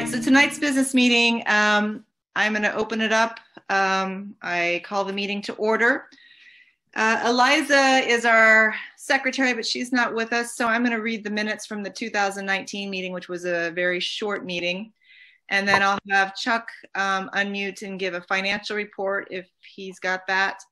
right, so tonight's business meeting, um, I'm going to open it up. Um, I call the meeting to order. Uh, Eliza is our secretary, but she's not with us, so I'm going to read the minutes from the 2019 meeting, which was a very short meeting. And then I'll have Chuck um, unmute and give a financial report if he's got that.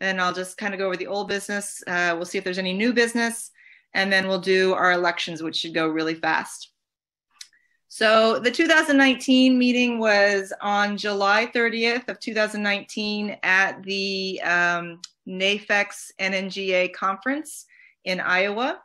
Then I'll just kind of go over the old business. Uh, we'll see if there's any new business, and then we'll do our elections, which should go really fast. So the 2019 meeting was on July 30th of 2019 at the um, NAFEX NNGA conference in Iowa.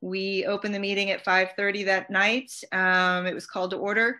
We opened the meeting at 5:30 that night. Um, it was called to order,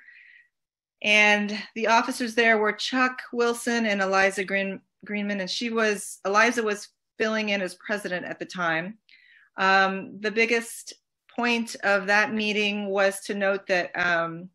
and the officers there were Chuck Wilson and Eliza Green, Greenman, and she was Eliza was filling in as president at the time. Um, the biggest point of that meeting was to note that um,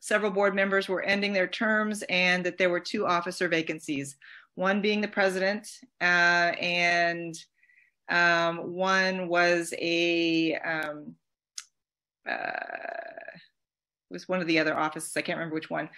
several board members were ending their terms and that there were two officer vacancies, one being the president uh, and um, one was a um, uh, was one of the other offices. I can't remember which one.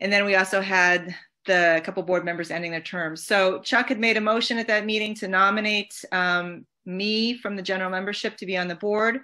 And then we also had the couple board members ending their terms. So Chuck had made a motion at that meeting to nominate um, me from the general membership to be on the board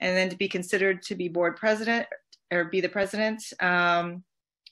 and then to be considered to be board president or be the president. Um,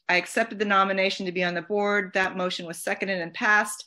I accepted the nomination to be on the board. That motion was seconded and passed.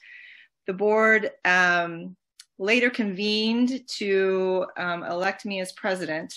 The board um, later convened to um, elect me as president.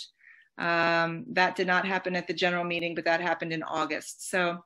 Um, that did not happen at the general meeting, but that happened in August. So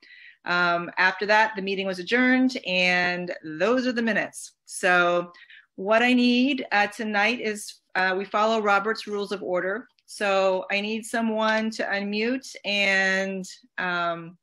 um, after that, the meeting was adjourned, and those are the minutes. So what I need uh, tonight is uh, we follow Robert's Rules of Order. So I need someone to unmute and um,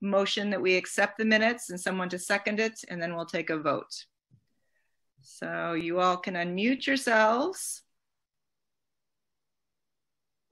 motion that we accept the minutes and someone to second it, and then we'll take a vote. So you all can unmute yourselves.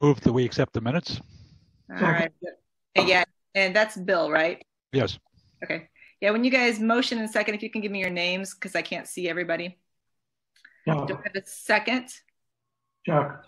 Move that we accept the minutes. All right. Yeah, and that's Bill, right? Yes. Okay. Yeah, when you guys motion and second, if you can give me your names because I can't see everybody. No. Do I have a second? Chuck.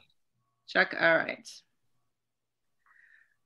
Chuck, all right.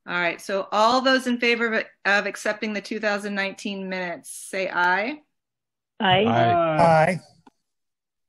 All right, so all those in favor of, of accepting the 2019 minutes, say aye. Aye. Aye. Aye.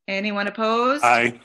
Anyone opposed? Aye.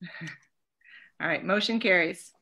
All right, motion carries.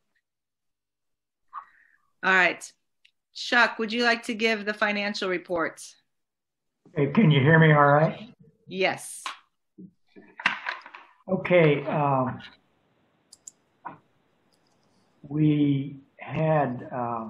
All right, Chuck, would you like to give the financial report? Hey, can you hear me all right? Yes. Okay. Um, we had uh,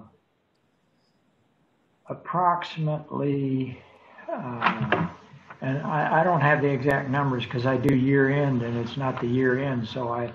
approximately, uh, and I, I, don't have the exact numbers because I do year end and it's not the year end, so I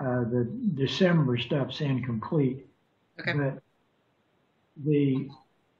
uh, the December stuff's incomplete. Okay. But the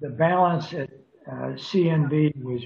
the balance at uh, CNB was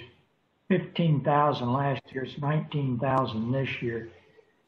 fifteen thousand last year. It's nineteen thousand this year.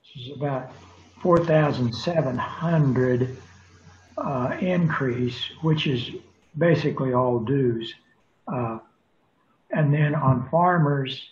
This is about four thousand seven hundred uh, increase, which is basically all dues. Uh, and then on farmers,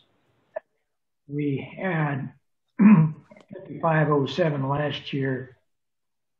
we had 5507 last year,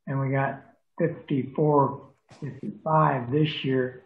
and we got 5455 this year.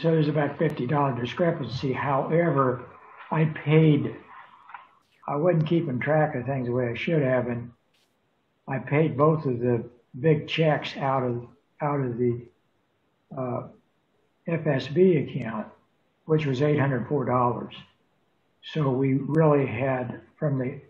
So there's about $50 discrepancy. However, I paid, I wasn't keeping track of things the way I should have, and I paid both of the big checks out of out of the uh, FSB account, which was eight hundred four dollars. So we really had from the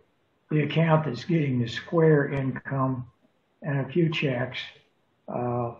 the account that's getting the square income and a few checks, uh,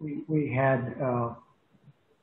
we we had uh,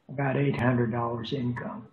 about eight hundred dollars income.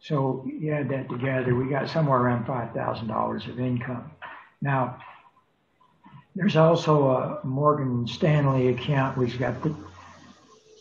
So you add that together, we got somewhere around five thousand dollars of income. Now there's also a Morgan Stanley account which got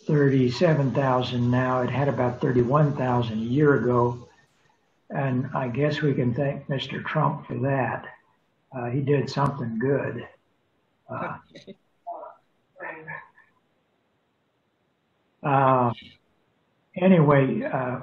37,000 now. It had about 31,000 a year ago. And I guess we can thank Mr. Trump for that. Uh, he did something good. Uh, uh, anyway, uh,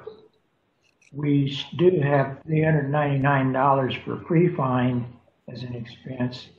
we do have $399 for FreeFind as an expense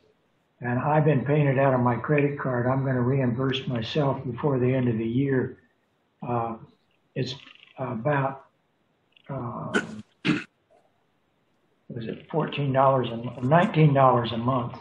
and I've been paying it out of my credit card. I'm going to reimburse myself before the end of the year. Uh, it's about uh, was it fourteen dollars and nineteen dollars a month.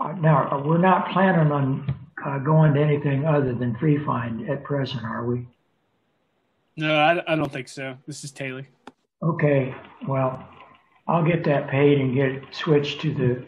Uh, now we're not planning on uh, going to anything other than FreeFind at present, are we? No, I, I don't think so. This is Taylor. Okay, well, I'll get that paid and get it switched to the.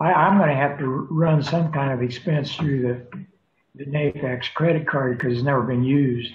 I, am going to have to run some kind of expense through the the NAFEX credit card because it's never been used.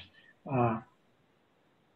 Uh,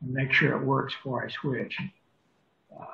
make sure it works before I switch. Uh,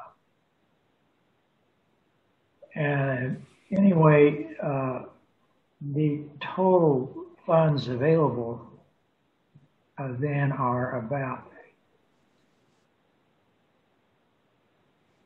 and anyway, uh, the total funds available uh, then are about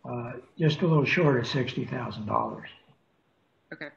uh, just a little short of sixty thousand dollars. Okay.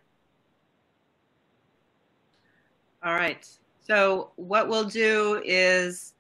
All right. So what we'll do is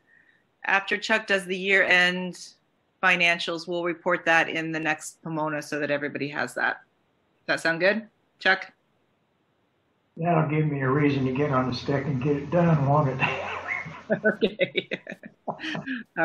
after Chuck does the year end financials, we'll report that in the next Pomona so that everybody has that. Does that sound good, Chuck? That'll give me a reason to get on the stick and get it done, won't it? okay. All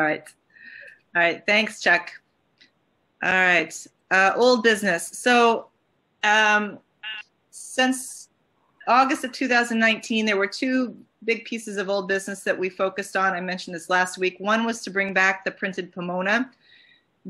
right. All right. Thanks, Chuck. All right. Uh, old business. So, um, since August of 2019, there were two big pieces of old business that we focused on. I mentioned this last week. One was to bring back the printed Pomona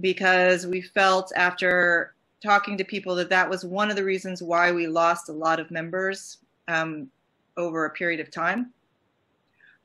because we felt after talking to people that that was one of the reasons why we lost a lot of members um, over a period of time.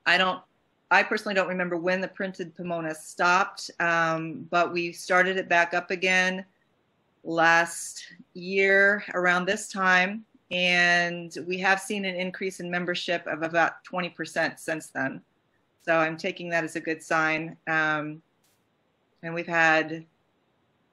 I don't, I personally don't remember when the printed Pomona stopped, um, but we started it back up again last year around this time and we have seen an increase in membership of about 20% since then. So I'm taking that as a good sign. Um, and we've had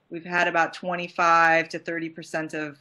we've had about 25 to 30% of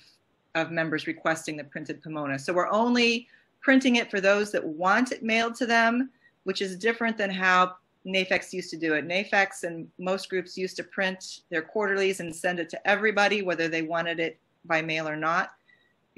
of members requesting the printed Pomona. So we're only printing it for those that want it mailed to them, which is different than how NAFEX used to do it. NAFEX and most groups used to print their quarterlies and send it to everybody, whether they wanted it by mail or not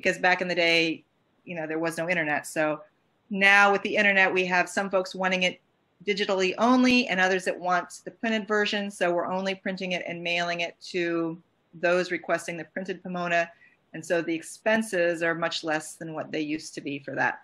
because back in the day, you know, there was no internet. So now with the internet, we have some folks wanting it digitally only and others that want the printed version. So we're only printing it and mailing it to those requesting the printed Pomona. And so the expenses are much less than what they used to be for that.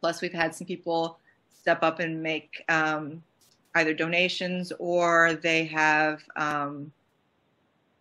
Plus, we've had some people step up and make um, either donations or they have um,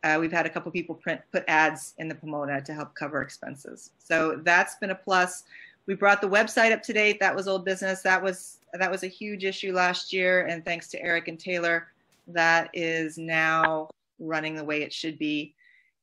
uh, we've had a couple people print put ads in the Pomona to help cover expenses. So that's been a plus. We brought the website up to date. That was old business. That was that was a huge issue last year, and thanks to Eric and Taylor, that is now running the way it should be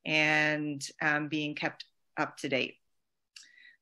and um, being kept up to date.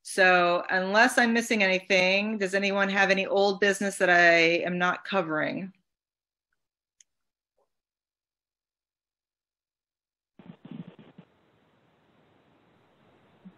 So, unless I'm missing anything, does anyone have any old business that I am not covering?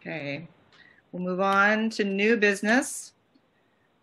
Okay, we'll move on to new business,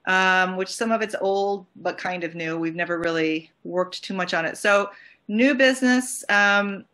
um, which some of it's old but kind of new. We've never really worked too much on it. So, new business. Um,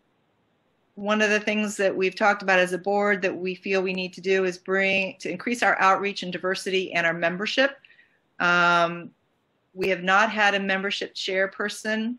one of the things that we've talked about as a board that we feel we need to do is bring to increase our outreach and diversity and our membership. Um, we have not had a membership chairperson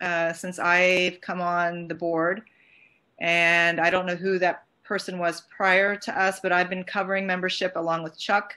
uh, since I've come on the board, and I don't know who that person was prior to us, but I've been covering membership along with Chuck.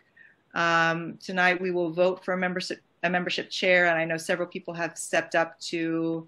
Um, tonight we will vote for a membership a membership chair, and I know several people have stepped up to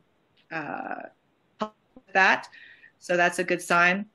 uh, that, so that's a good sign.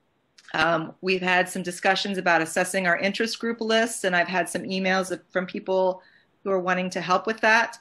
Um, we've had some discussions about assessing our interest group lists, and I've had some emails from people who are wanting to help with that.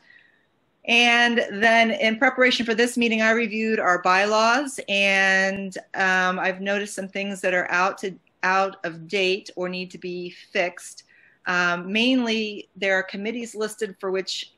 And then in preparation for this meeting, I reviewed our bylaws and um, I've noticed some things that are out to out of date or need to be fixed. Um, mainly, there are committees listed for which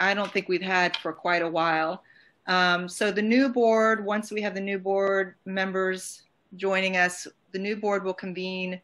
I don't think we've had for quite a while. Um, so the new board, once we have the new board members joining us, the new board will convene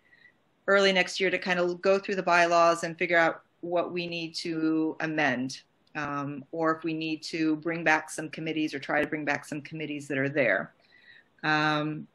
early next year to kind of go through the bylaws and figure out what we need to amend um, or if we need to bring back some committees or try to bring back some committees that are there. Um,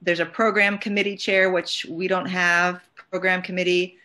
there's a program committee chair, which we don't have program committee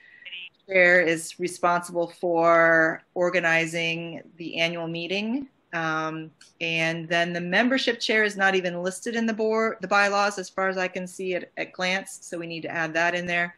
chair is responsible for organizing the annual meeting. Um, and then the membership chair is not even listed in the board, the bylaws, as far as I can see at, at glance. So we need to add that in there.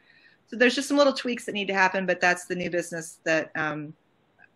So there's just some little tweaks that need to happen, but that's the new business that um,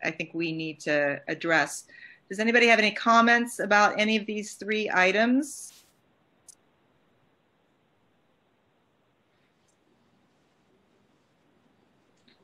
I think we need to address. Does anybody have any comments about any of these three items?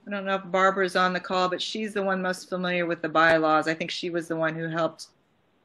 I don't know if Barbara's on the call, but she's the one most familiar with the bylaws. I think she was the one who helped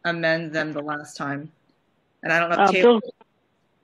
amend them the last time. And I don't know if Uh, Taylor. Bill,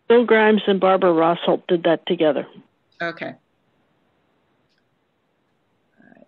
Bill Grimes and Barbara Rossholt did that together. Okay. All right.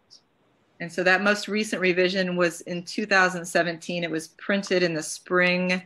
And so that most recent revision was in 2017. It was printed in the spring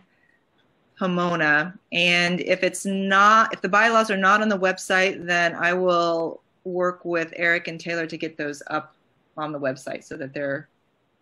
Pomona. And if it's not, if the bylaws are not on the website, then I will work with Eric and Taylor to get those up on the website so that they're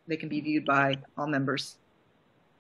they can be viewed by all members.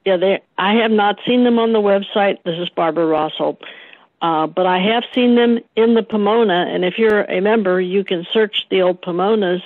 Yeah, they. I have not seen them on the website. This is Barbara Rossholt. Uh, but I have seen them in the Pomona, and if you're a member, you can search the old Pomonas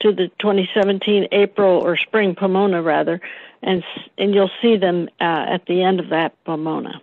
to the 2017 April or spring Pomona rather, and and you'll see them uh, at the end of that Pomona.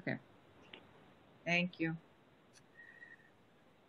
Okay. Thank you.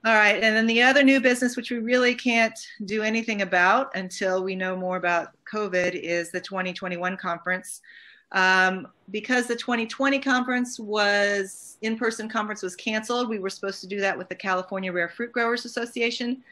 All right, and then the other new business, which we really can't do anything about until we know more about COVID, is the 2021 conference. Um, because the 2020 conference was in-person conference was canceled, we were supposed to do that with the California Rare Fruit Growers Association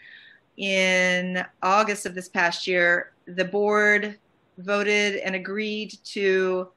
in August of this past year. The board voted and agreed to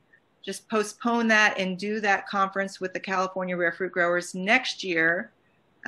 just postpone that and do that conference with the California Rare Fruit Growers next year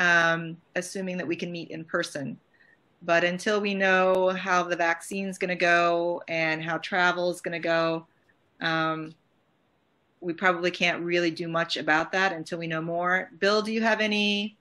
um, assuming that we can meet in person. But until we know how the vaccine's going to go and how travel is going to go, um, we probably can't really do much about that until we know more. Bill, do you have any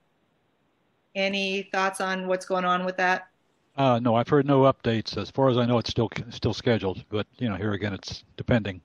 any thoughts on what's going on with that? Uh, no, I've heard no updates. As far as I know, it's still still scheduled, but you know, here again, it's depending.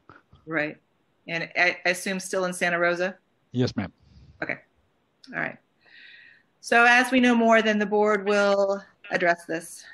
Right, and I, I assume still in Santa Rosa. Yes, ma'am. Okay, all right. So as we know more, then the board will address this.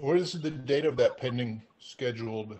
What is the date of that pending scheduled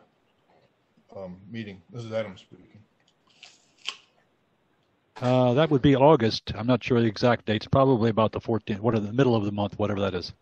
um, meeting? This is Adam speaking. Uh, that would be August. I'm not sure the exact dates. Probably about the 14th, what the middle of the month, whatever that is.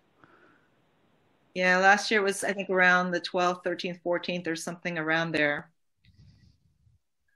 Yeah, last year was I think around the 12th, 13th, 14th, or something around there.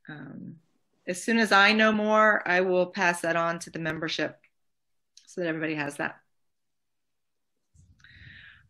Um, as soon as I know more, I will pass that on to the membership so that everybody has that.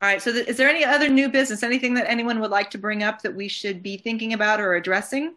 All right, so th- is there any other new business, anything that anyone would like to bring up that we should be thinking about or addressing?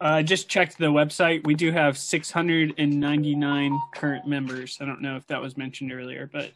I uh, just checked the website. We do have 699 current members. I don't know if that was mentioned earlier, but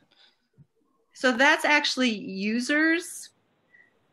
so that's actually users.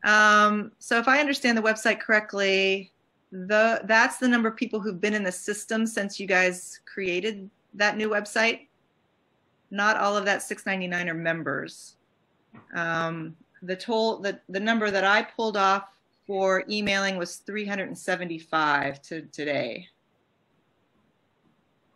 Um, so if I understand the website correctly, the that's the number of people who've been in the system since you guys created that new website. Not all of that 699 are members. Um, the total the, the number that I pulled off for emailing was 375 to today.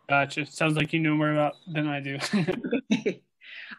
Gotcha. Sounds like you know more about than I do.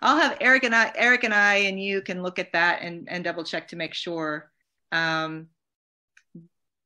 I'll have Eric and I, Eric and I, and you can look at that and, and double check to make sure. Um,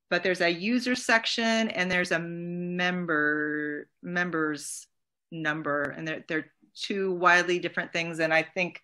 but there's a user section and there's a member members number, and they're they're two widely different things. And I think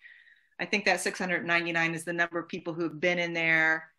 I think that 699 is the number of people who have been in there,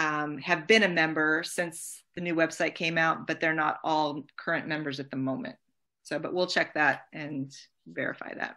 um, have been a member since the new website came out, but they're not all current members at the moment. So, but we'll check that and verify that.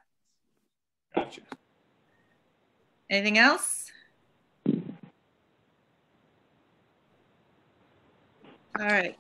Gotcha. Anything else? All right.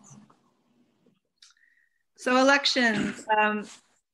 So elections. Um,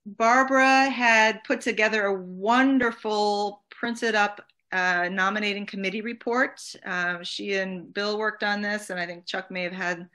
Barbara had put together a wonderful printed up uh, nominating committee report. Uh, she and Bill worked on this, and I think Chuck may have had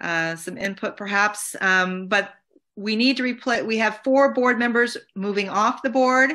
uh, some input perhaps. Um, but we need to replace, we have four board members moving off the board,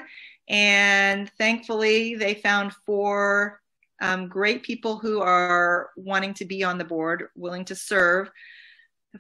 and thankfully they found four um, great people who are wanting to be on the board, willing to serve.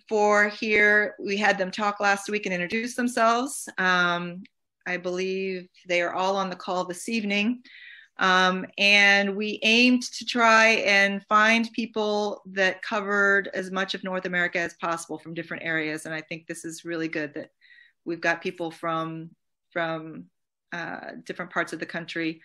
four here, we had them talk last week and introduce themselves. Um, I believe they are all on the call this evening. Um, and we aimed to try and find people that covered as much of North America as possible from different areas. And I think this is really good that we've got people from from uh, different parts of the country.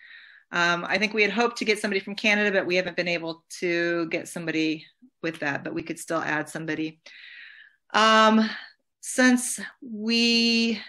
Um, I think we had hoped to get somebody from Canada, but we haven't been able to get somebody with that. But we could still add somebody. Um, since we,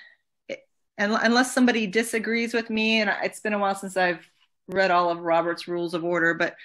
unless somebody disagrees with me, and it's been a while since I've read all of Robert's Rules of Order, but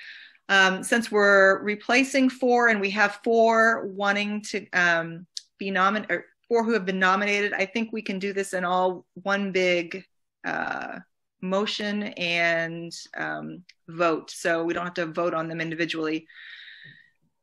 um, since we're replacing four and we have four wanting to um, be nominated, or four who have been nominated, I think we can do this in all one big uh, motion and um, vote. So we don't have to vote on them individually.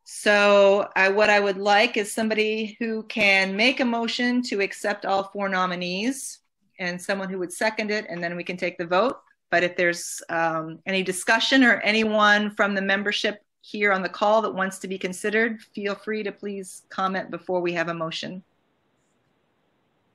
So I, what I would like is somebody who can make a motion to accept all four nominees and someone who would second it, and then we can take the vote. But if there's um, any discussion or anyone from the membership here on the call that wants to be considered, feel free to please comment before we have a motion.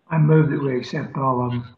I move that we accept all of them.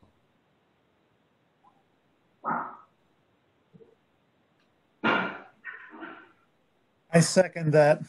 I second that.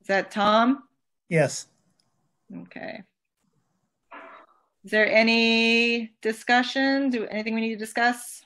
Is that Tom? Yes. Okay. Is there any discussion? Do anything we need to discuss?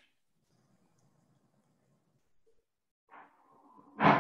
All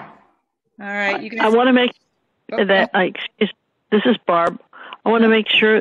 right, you guys. I want to make Oh, that. I excuse. This is Barb. I want to make sure.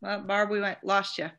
Well, Barb, we went lost you.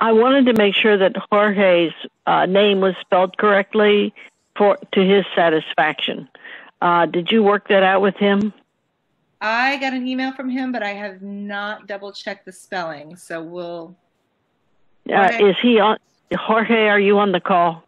I wanted to make sure that Jorge's uh, name was spelled correctly for to his satisfaction. Uh, did you work that out with him? I got an email from him, but I have not double checked the spelling. So we'll. Uh, is he on? Jorge, are you on the call?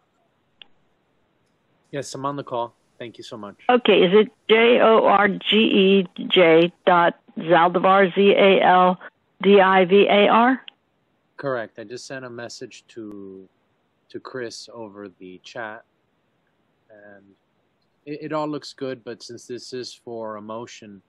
Yes, I'm on the call. Thank you so much. Okay, is it J O R G E J dot Zaldivar Z A L D I V A R? Correct. I just sent a message to to Chris over the chat, and it, it all looks good. But since this is for a motion,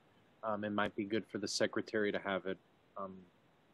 um, it might be good for the secretary to have it um,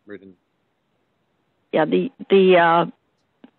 written. Yeah, the the uh,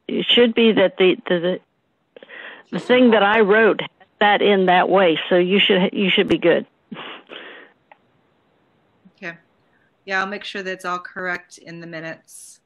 it should be that the the the, the thing that I wrote has that in that way, so you should you should be good. Okay. Yeah, I'll make sure that's all correct in the minutes.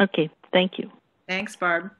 Okay, thank you. Thanks, Barb.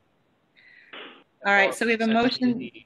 All right, so we have a I'm sending you motion.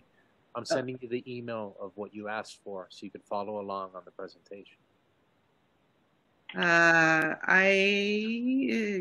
I'm sending you the email of what you asked for, so you can follow along on the presentation. Uh, I,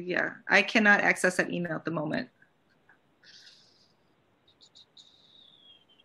yeah, I cannot access that email at the moment.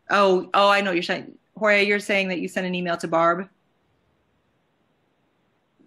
Oh, oh, I know what you're saying. Jorge, you're saying that you sent an email to Barb?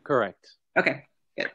Correct. Okay, good.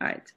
All right.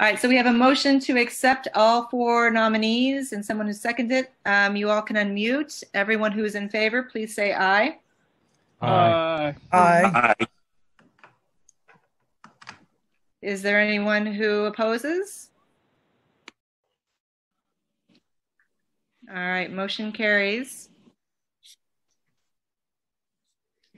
All right, so we have a motion to accept all four nominees and someone who seconded it. Um, you all can unmute. Everyone who is in favor, please say aye. Aye. Uh, Aye. Is there anyone who opposes? All right, motion carries.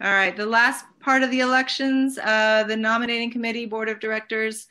All right, the last part of the elections, uh, the nominating committee, board of directors,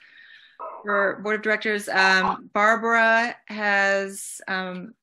for board of directors, um, Barbara has um,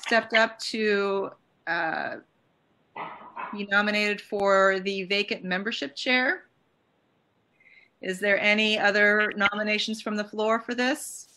stepped up to uh, be nominated for the vacant membership chair. Is there any other nominations from the floor for this?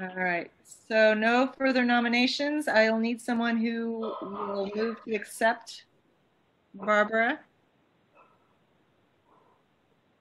All right, so no further nominations. I'll need someone who will move to accept Barbara.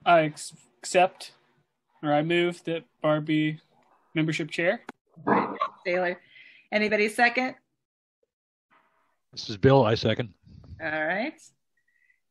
I ex- accept, or I move that Barbie membership chair. Taylor. Anybody second? This is Bill. I second. All right.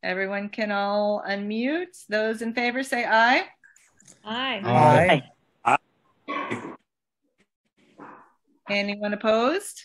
Everyone can all unmute. Those in favor say aye. Aye. Anyone opposed?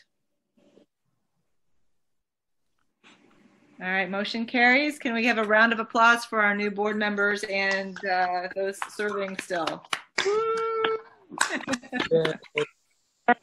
All right, motion carries. Can we have a round of applause for our new board members and uh, those serving still?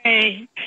Hey.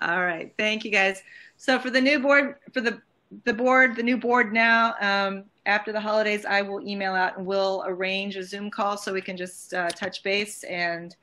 All right, thank you guys. So for the new board, for the the board, the new board now, um, after the holidays, I will email out and we'll arrange a Zoom call so we can just uh, touch base and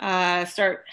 uh, start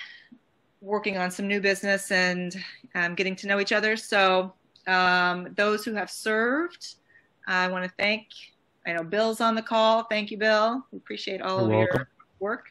working on some new business and um, getting to know each other. So um, those who have served, I want to thank. I know Bill's on the call. Thank you, Bill. We appreciate all You're of welcome. your work.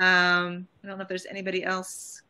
Um, I don't know if there's anybody else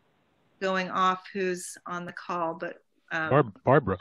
going off who's on the call, but um, Barb, Barbara.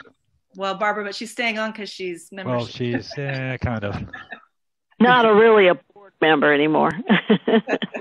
well, Barbara, but she's staying on because she's Well, she's yeah, kind of. Not a really a board member anymore.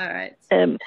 All right. um,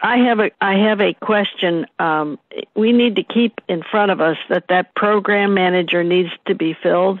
I have a I have a question. Um, we need to keep in front of us that that program manager needs to be filled,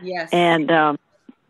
Yes. and um,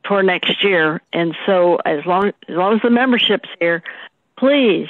for next year. And so, as long as long as the membership's here, please,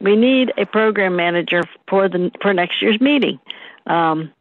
we need a program manager for the for next year's meeting. Um,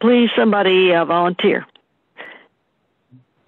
please, somebody uh, volunteer.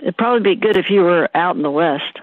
It'd probably be good if you were out in the west.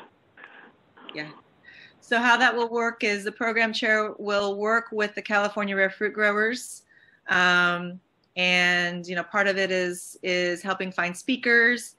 So how that will work is the program chair will work with the California Rare Fruit Growers, um, and you know part of it is is helping find speakers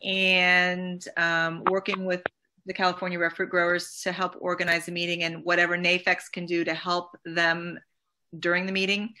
and um, working with the California Rare Fruit Growers to help organize the meeting and whatever NAFEX can do to help them during the meeting.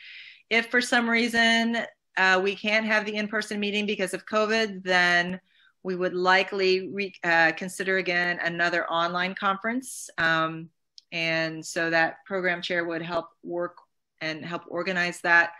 If for some reason uh, we can't have the in-person meeting because of COVID, then we would likely re- uh, consider again another online conference. Um, and so that program chair would help work and help organize that.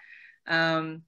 Um,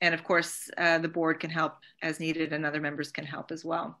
and of course, uh, the board can help as needed, and other members can help as well.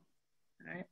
All right.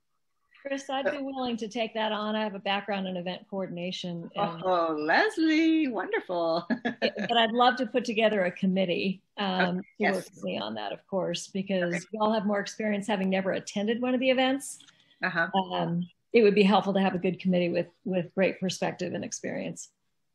Chris, I'd be willing to take that on. I have a background in event coordination, and, Oh, Leslie, wonderful. but I'd love to put together a committee um, to yes. work with me on that, of course, because Okay. we all have more experience having never attended one of the events. uh-huh. Um, it would be helpful to have a good committee with with great perspective and experience,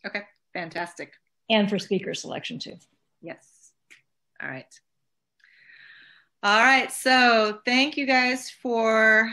Okay, fantastic. and for speaker selection too. Yes. All right. All right. So thank you guys for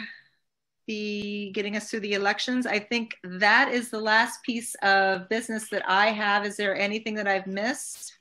the getting us through the elections. I think that is the last piece of business that I have. Is there anything that I've missed?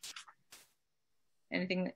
Anything?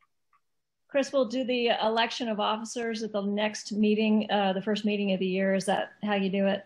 Chris, we'll do the election of officers at the next meeting, uh, the first meeting of the year. Is that how you do it?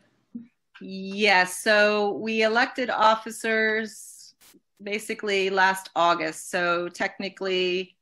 Yes. So we elected officers basically last August. So technically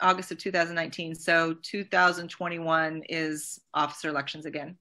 August of 2019. So 2021 is officer elections again.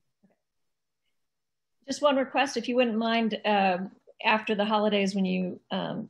Just one request, if you wouldn't mind, um, after the holidays, when you um,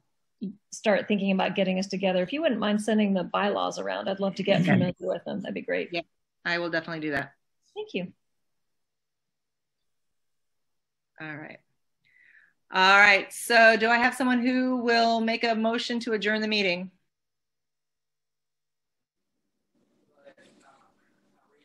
start thinking about getting us together, if you wouldn't mind sending the bylaws around, I'd love to get familiar with them. That'd be great. Yeah. I will definitely do that. Thank you. All right. All right. So do I have someone who will make a motion to adjourn the meeting?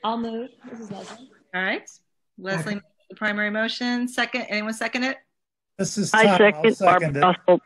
I'll move. This is Leslie. All right. Leslie, the primary motion. Second, anyone second it? This is I second Barb Russell.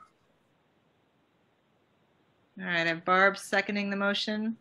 All right. I have Barb seconding the motion.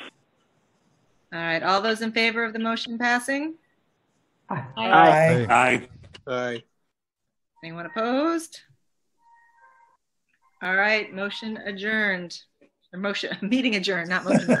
All right. All those in favor of the motion passing? Aye. Aye. Aye. Anyone opposed? All right. Motion adjourned. Or motion, meeting adjourned, not motion.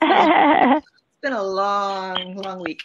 It's been a long, long week.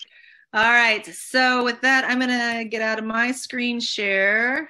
All right. So with that, I'm to get out of my screen share.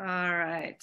All right.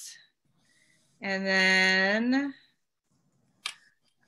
And then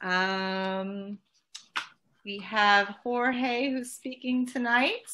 um, we have Jorge who's speaking tonight.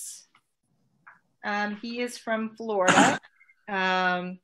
Um, he is from Florida. Um,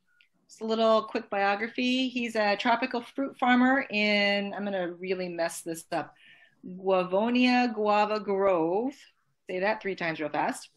just a little quick biography. He's a tropical fruit farmer in, I'm to really mess this up, Guavonia Guava Grove. Say that three times real fast.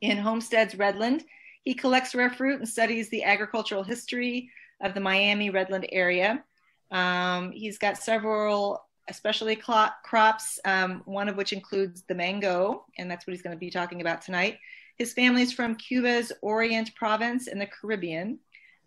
In Homestead's Redland. He collects rare fruit and studies the agricultural history of the Miami Redland area. Um, he's got several especially crops, um, one of which includes the mango, and that's what he's going to be talking about tonight. His family's from Cuba's Orient province in the Caribbean.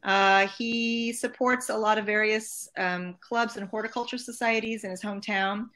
Uh, he supports a lot of various um, clubs and horticulture societies in his hometown.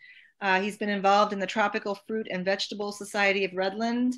Uh, he's been involved in the Tropical Fruit and Vegetable Society of Redland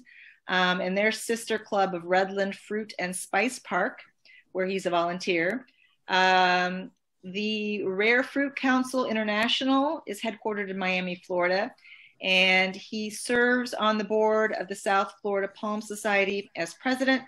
um, and their sister club of Redland Fruit and Spice Park, where he's a volunteer. Um, the Rare Fruit Council International is headquartered in Miami, Florida, and he serves on the board of the South Florida Palm Society as president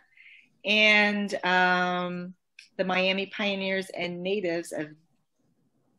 and um, the Miami Pioneers and Natives of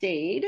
Dade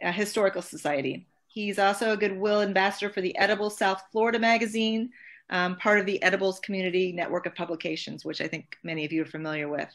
a Historical Society. He's also a Goodwill Ambassador for the Edible South Florida magazine, um, part of the Edible Communities Network of Publications, which I think many of you are familiar with.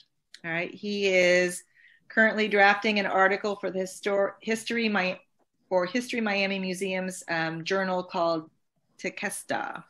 All right, he is currently drafting an article for the Histor- History My for History Miami Museum's um, journal called Tequesta.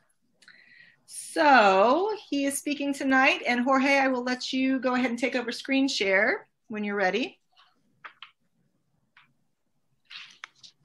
So he is speaking tonight, and Jorge, I will let you go ahead and take over screen share when you're ready.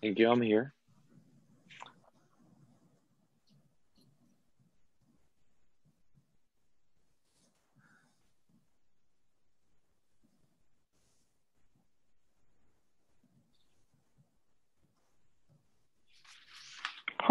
Thank you. I'm here.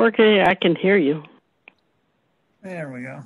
Jorge, I can hear you. There we go.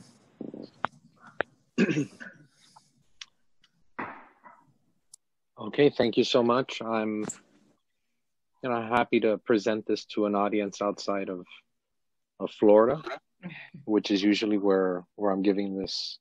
Okay, thank you so much. I'm you know happy to present this to an audience outside of of Florida, which is usually where where I'm giving this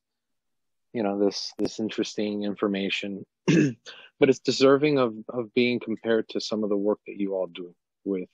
you know this this interesting information. but it's deserving of of being compared to some of the work that you all do with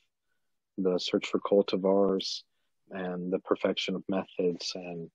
the search for cultivars and the perfection of methods and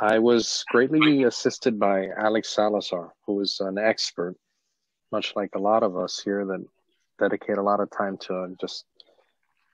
I was greatly assisted by Alex Salazar, who is an expert, much like a lot of us here that dedicate a lot of time to uh, just,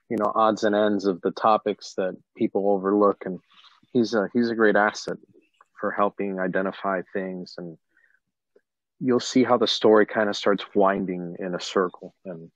you know, odds and ends of the topics that people overlook. And he's a, he's a great asset for helping identify things. And you'll see how the story kind of starts winding in a circle. And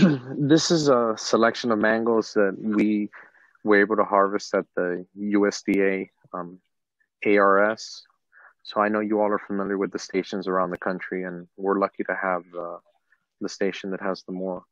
this is a selection of mangoes that we were able to harvest at the USDA um, ARS. So I know you all are familiar with the stations around the country, and we're lucky to have uh, the station that has the more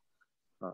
uh,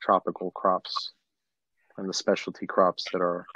tropical crops and the specialty crops that are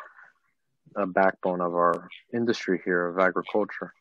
a backbone of our industry here of agriculture.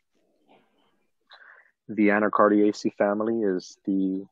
The Anacardiaceae family is the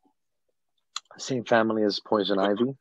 same family as poison ivy,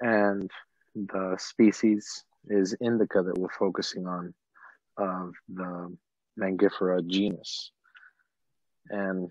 and the species is indica that we're focusing on of the Mangifera genus. And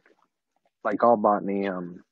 like all botany, um,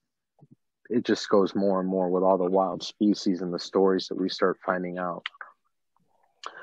it just goes more and more with all the wild species and the stories that we start finding out.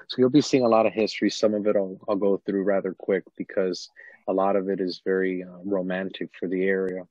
So you'll be seeing a lot of history. Some of it I'll, I'll go through rather quick because a lot of it is very uh, romantic for the area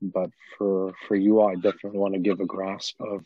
but for for you all, I definitely want to give a grasp of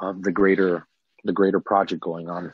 of the greater the greater project going on.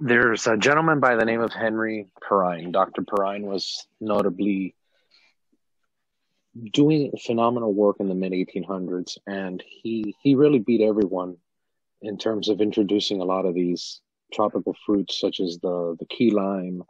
There's a gentleman by the name of Henry Perrine. Dr. Perrine was notably doing phenomenal work in the mid 1800s, and he he really beat everyone in terms of introducing a lot of these tropical fruits, such as the the key lime,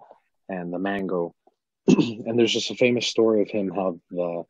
and the mango. and there's just a famous story of him how the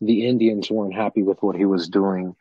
the Indians weren't happy with what he was doing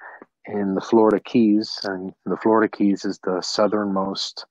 in the Florida Keys, and the Florida Keys is the southernmost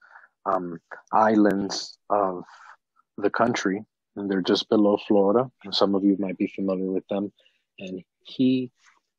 um, islands of the country, and they're just below Florida. Some of you might be familiar with them. And he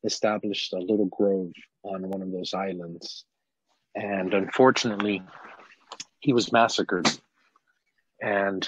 established a little grove on one of those islands, and unfortunately, he was massacred. And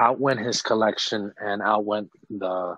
outwent his collection and outwent the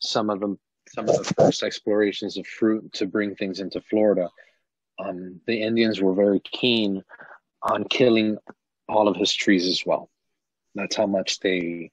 some of the some of the first explorations of fruit to bring things into Florida. Um, the Indians were very keen on killing all of his trees as well. That's how much they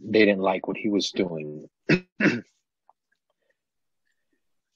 they didn't like what he was doing.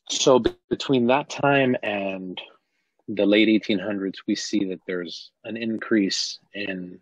so between that time and the late 1800s, we see that there's an increase in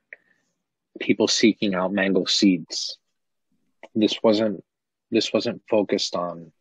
people seeking out mango seeds. This wasn't this wasn't focused on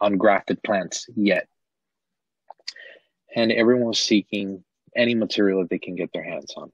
on grafted plants yet. And everyone was seeking any material that they can get their hands on.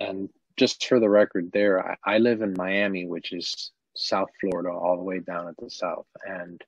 And just for the record, there, I, I live in Miami, which is South Florida, all the way down at the south. And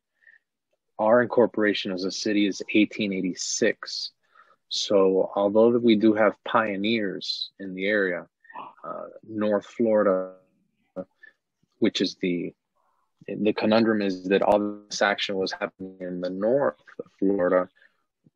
our incorporation as a city is 1886. So, although we do have pioneers in the area, uh, North Florida, which is the the conundrum is that all this action was happening in the north of Florida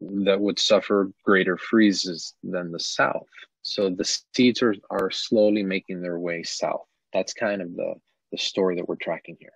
that would suffer greater freezes than the south. So the seeds are, are slowly making their way south. That's kind of the, the story that we're tracking here.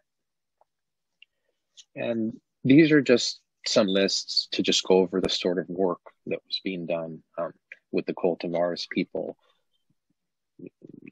And these are just some lists to just go over the sort of work that was being done um, with the cultivars people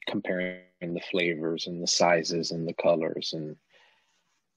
comparing the flavors and the sizes and the colors and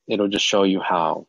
it'll just show you how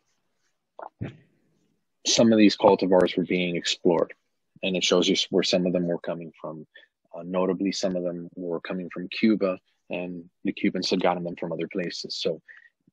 some of these cultivars were being explored. And it shows you where some of them were coming from. Uh, notably some of them were coming from cuba and the cubans had gotten them from other places. So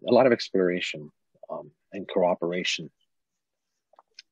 a lot of exploration um, and cooperation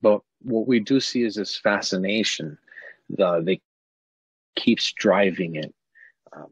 but what we do see is this fascination the, that keeps driving it um,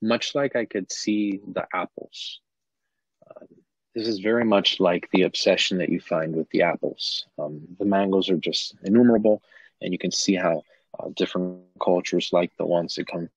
much like i could see the apples uh, this is very much like the obsession that you find with the apples. Um, the mangoes are just innumerable, and you can see how uh, different cultures like the ones that come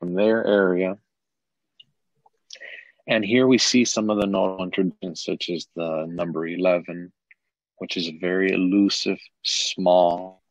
from their area. And here we see some of the notable introductions, such as the number 11, which is a very elusive, small.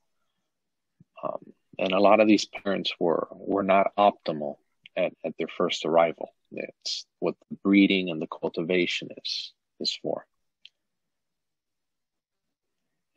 Um, and a lot of these parents were, were not optimal at, at their first arrival. It's what the breeding and the cultivation is is for.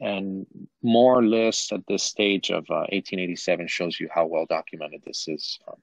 And more lists at this stage of uh, 1887 shows you how well documented this is. Um,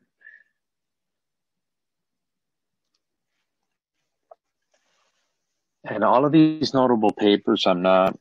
and all of these notable papers, I'm not,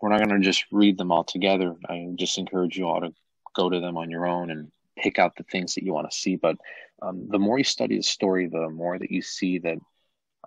we're not going to just read them all together. I just encourage you all to go to them on your own and pick out the things that you want to see. But um, the more you study the story, the more that you see that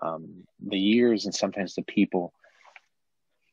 um, the years and sometimes the people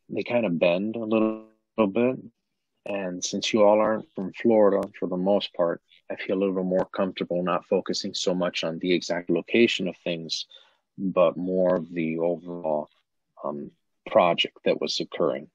they kind of bend a little, little bit. And since you all aren't from Florida for the most part, I feel a little more comfortable not focusing so much on the exact location of things, but more of the overall um, project that was occurring.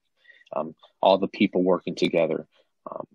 Um, all the people working together. Um,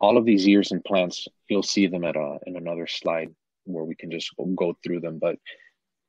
all of these years and plants, you'll see them at a, in another slide where we can just go through them. But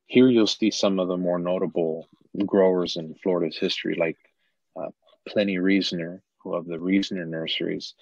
here you'll see some of the more notable growers in Florida's history, like uh, Pliny Reasoner, who of the Reasoner nurseries.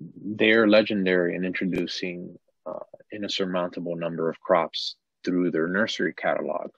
They're legendary in introducing uh, an insurmountable number of crops through their nursery catalog.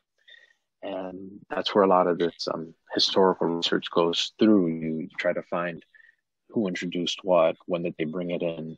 And that's where a lot of this um, historical research goes through. You try to find who introduced what, when did they bring it in.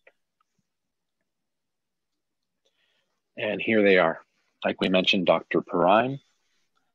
And here they are like we mentioned, Dr. Perrine.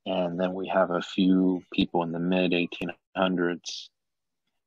And then we have a few people in the mid 1800s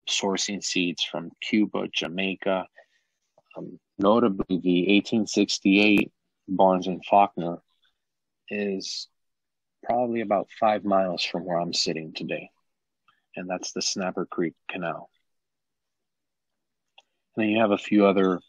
sourcing seeds from Cuba, Jamaica. Um, notably, the 1868 Barnes and Faulkner is probably about five miles from where I'm sitting today, and that's the Snapper Creek Canal. And then you have a few other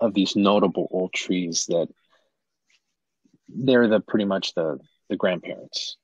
of these notable old trees that they're the pretty much the the grandparents.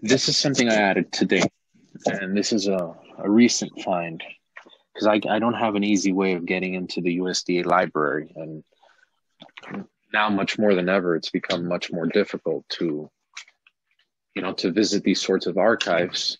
This is something I added today, and this is a, a recent find because I, I don't have an easy way of getting into the USDA library, and now much more than ever, it's become much more difficult to, you know, to visit these sorts of archives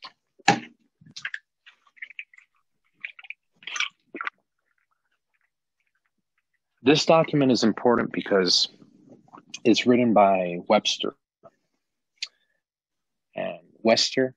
This document is important because it's written by Wester. And Wester,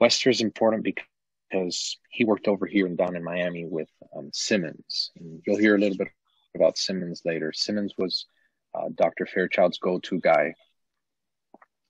Wester is important because he worked over here and down in Miami with um, Simmonds. And you'll hear a little bit about Simmonds later. Simmonds was uh, Dr. Fairchild's go-to guy.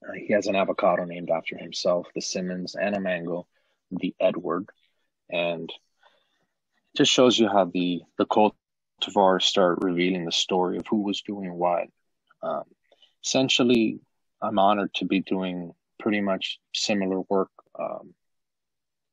Uh, he has an avocado named after himself, the Simmonds, and a mango, the Edward, and it just shows you how the the cult cultivars start revealing the story of who was doing what. Um, essentially, I'm honored to be doing pretty much similar work um,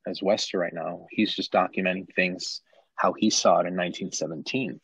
as Wester right now. He's just documenting things how he saw it in 1917.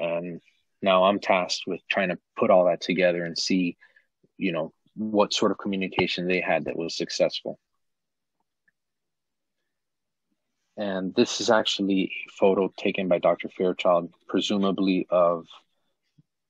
And now I'm tasked with trying to put all that together and see, you know, what sort of communication they had that was successful. And this is actually a photo taken by Dr. Fairchild, presumably of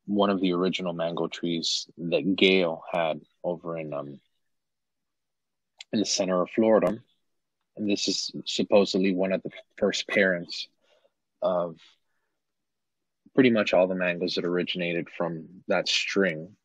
one of the original mango trees that Gale had over in um, in the center of Florida. And this is supposedly one of the first parents of pretty much all the mangoes that originated from that string.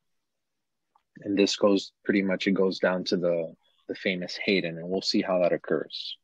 And this goes pretty much it goes down to the the famous Haden, and we'll see how that occurs.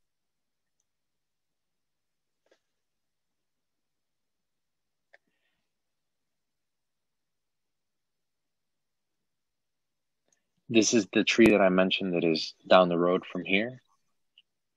This is the tree that I mentioned that is down the road from here.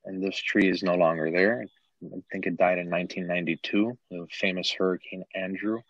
And this tree is no longer there. I think it died in 1992, the famous Hurricane Andrew.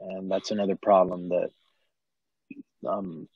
And that's another problem that um,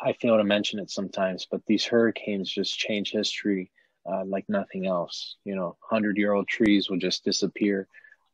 I fail to mention it sometimes, but these hurricanes just change history uh, like nothing else. You know, 100 year old trees will just disappear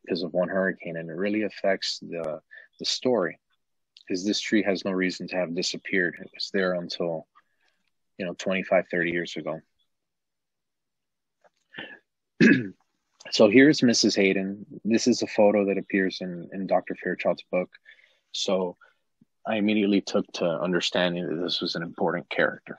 because of one hurricane, and it really affects the, the story because this tree has no reason to have disappeared. It was there until, you know, 25, 30 years ago. so here's Mrs. Haden. This is a photo that appears in, in Dr. Fairchild's book. So I immediately took to understanding that this was an important character.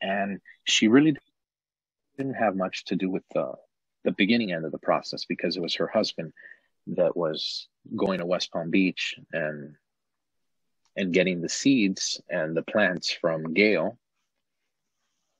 And she really didn't have much to do with the, the beginning end of the process because it was her husband that was going to West Palm Beach and and getting the seeds and the plants from Gale.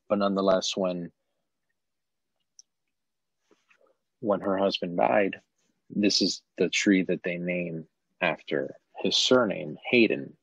But nonetheless, when when her husband died, this is the tree that they name after his surname, Haden.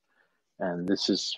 And this is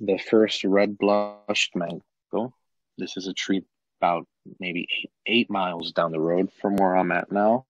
the first red blushed mango. This is a tree about maybe eight, eight miles down the road from where I'm at now.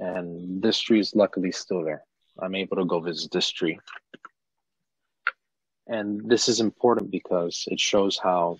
And this tree is luckily still there. I'm able to go visit this tree. And this is important because it shows how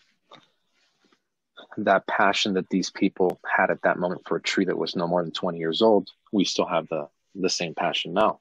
that passion that these people had at that moment for a tree that was no more than 20 years old, we still have the, the same passion now.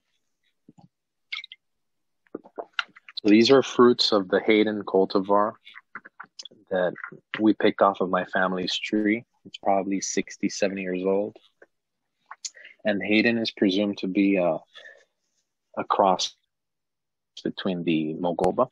These are fruits of the Haden cultivar that we picked off of my family's tree. It's probably 60, 70 years old. And Haden is presumed to be a, a cross between the Mulgoba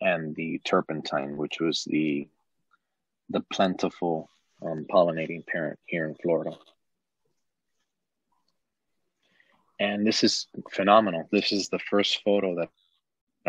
and the turpentine, which was the the plentiful um, pollinating parent here in Florida. And this is phenomenal. This is the first photo that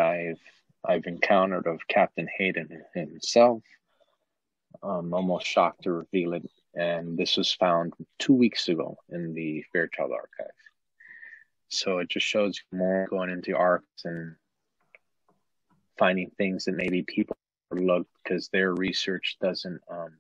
I've I've encountered of Captain Haden himself. I'm almost shocked to reveal it. And this was found two weeks ago in the Fairchild Archive. So it just shows more going into arts and finding things that maybe people overlook because their research doesn't, um,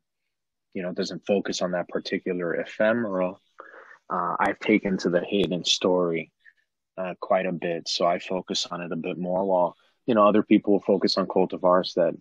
you know, doesn't focus on that particular ephemeral. Uh, I've taken to the Haden story uh, quite a bit, so I focus on it a bit more. While you know, other people focus on cultivars that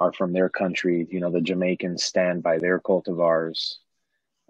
are from their country. You know, the Jamaicans stand by their cultivars,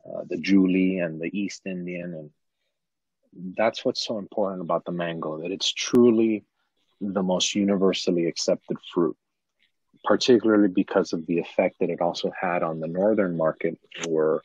uh, the Julie and the East Indian, and that's what's so important about the mango that it's truly the most universally accepted fruit particularly because of the effect that it also had on the northern market where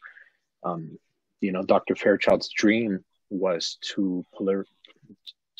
um, you know dr fairchild's dream was to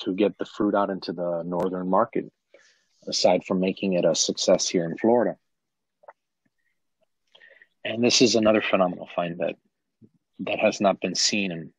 to get the fruit out into the northern market aside from making it a success here in florida and this is another phenomenal find that that has not been seen in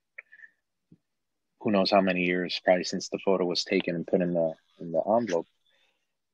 who knows how many years, probably since the photo was taken and put in the in the envelope.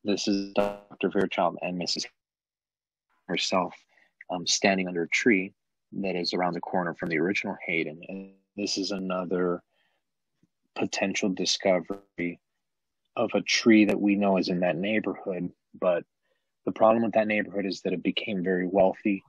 This is Dr. Fairchild and Mrs. herself um, standing under a tree that is around the corner from the original Haden. And this is another potential discovery of a tree that we know is in that neighborhood. But the problem with that neighborhood is that it became very wealthy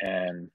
and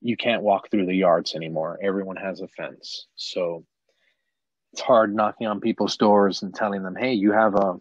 you can't walk through the yards anymore. Everyone has a fence. So it's hard knocking on people's doors and telling them, "Hey, you have a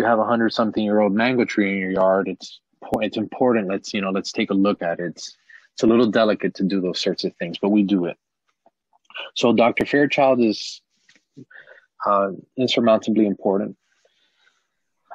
you have a hundred something year old mango tree in your yard. It's it's important. Let's you know let's take a look at it. It's it's a little delicate to do those sorts of things, but we do it. So Dr. Fairchild is uh, insurmountably important.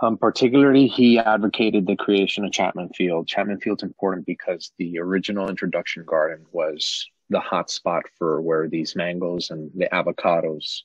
Um, particularly, he advocated the creation of Chapman Field. Chapman Field's important because the original introduction garden was the hot spot for where these mangoes and the avocados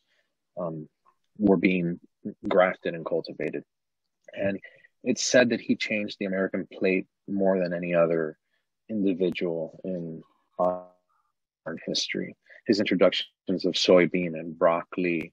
um, were being grafted and cultivated. And it's said that he changed the American plate more than any other individual in modern history. His introductions of soybean and broccoli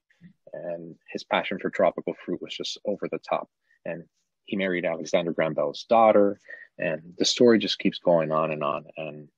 and his passion for tropical fruit was just over the top. And he married Alexander Graham Bell's daughter, and the story just keeps going on and on. And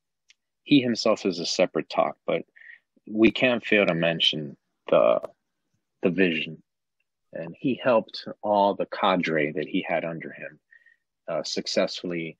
he himself is a separate talk, but we can't fail to mention the the vision. And he helped all the cadre that he had under him uh, successfully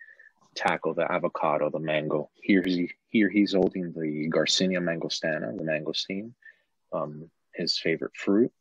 tackle the avocado, the mango. Here he here he's holding the Garcinia mangostana, the mangosteen, um, his favorite fruit.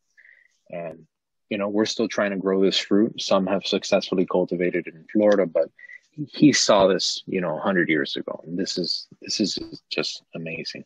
And you know, we're still trying to grow this fruit. Some have successfully cultivated it in Florida, but he saw this, you know, 100 years ago. And this is this is just amazing.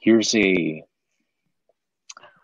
Here's a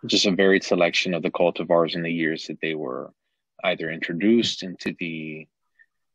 just a varied selection of the cultivars in the years that they were either introduced into the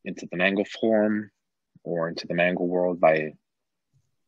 into the mango form or into the mango world by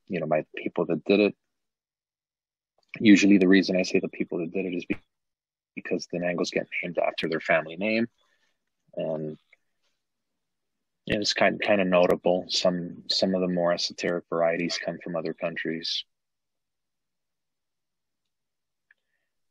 you know by people that did it. Usually the reason i say the people that did it is because the mangoes get named after their family name. And it's kind kind of notable. Some some of the more esoteric varieties come from other countries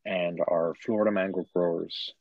and our florida mango growers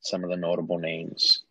some of the notable names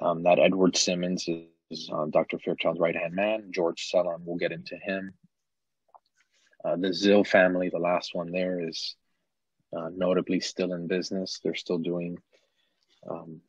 um, that Edward Simmonds is, is uh, Dr. Fairchild's right hand man. George Cellon, we'll get into him. Uh, the Zill family, the last one there, is uh, notably still in business. They're still doing um,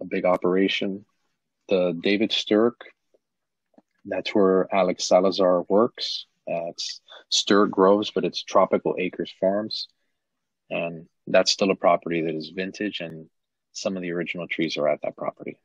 a big operation. The David Sturrock, that's where Alex Salazar works. Uh, it's Sturrock Groves, but it's Tropical Acres Farms. And that's still a property that is vintage and some of the original trees are at that property.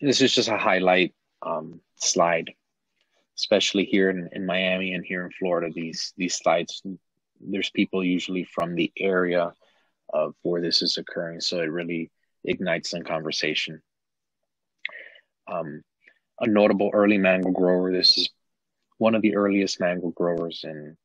This is just a highlight um, slide, especially here in, in Miami and here in Florida. These these slides, there's people usually from the area of where this is occurring, so it really ignites some conversation. Um, a notable early mango grower. This is one of the earliest mango growers in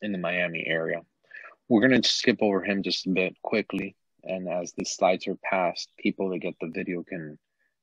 in the Miami area. We're going to skip over him just a bit quickly, and as the slides are passed, people that get the video can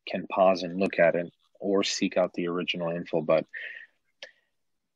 can pause and look at it or seek out the original info. But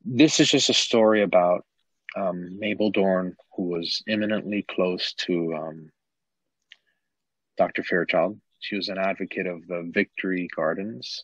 this is just a story about um, Mabel Dorn, who was eminently close to um, Dr. Fairchild. She was an advocate of the Victory Gardens,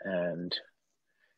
and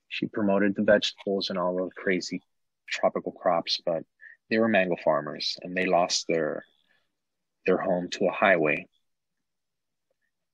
she promoted the vegetables and all the crazy tropical crops, but they were mango farmers and they lost their their home to a highway.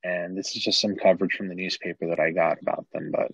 And this is just some coverage from the newspaper that I got about them, but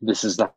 this is the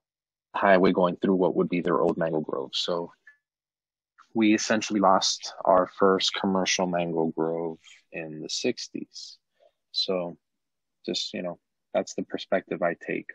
highway going through what would be their old mango grove. So we essentially lost our first commercial mango grove in the 60s. So just, you know, that's the perspective I take.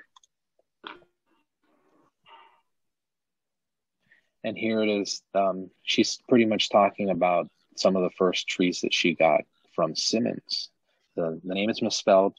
and here it is. Um, she's pretty much talking about some of the first trees that she got from Simmonds. The, the name is misspelled,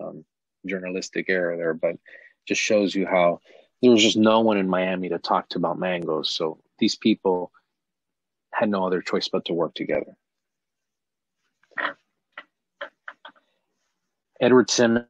um, journalistic error there, but just shows you how there was just no one in Miami to talk to about mangoes. So these people had no other choice but to work together. Edward Simmonds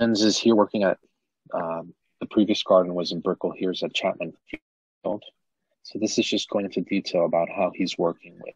is here working at um, the previous garden was in Brickell. Here's at Chapman Field. So this is just going into detail about how he's working with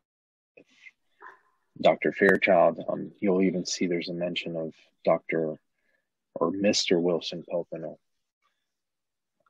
Dr. Fairchild. Um, you'll even see there's a mention of Dr. or Mr. Wilson Popenoe,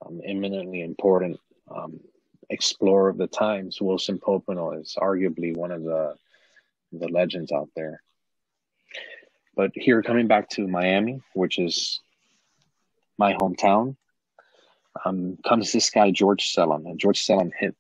um, eminently important um, explorer of the times. Wilson Popenoe is arguably one of the the legends out there. But here, coming back to Miami, which is my hometown, um, comes this guy George Cellon, and George Cellon hit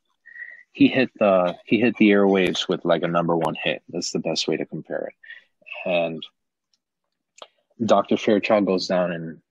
he hit the he hit the airwaves with like a number one hit. That's the best way to compare it. And Dr. Fairchild goes down in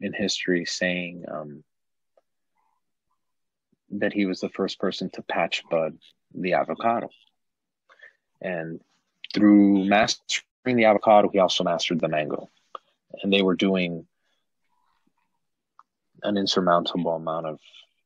in history saying um, that he was the first person to patch bud the avocado. And through mastering the avocado, he also mastered the mango. And they were doing an insurmountable amount of,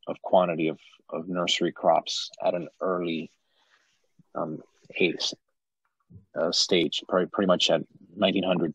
of quantity of, of nursery crops at an early um, uh, stage, pretty, pretty much at 1900.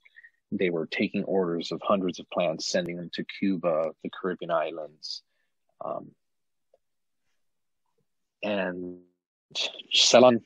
They were taking orders of hundreds of plants, sending them to Cuba, the Caribbean islands. Um, and Cellon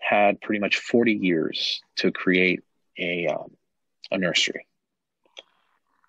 had pretty much 40 years to create a, um, a nursery.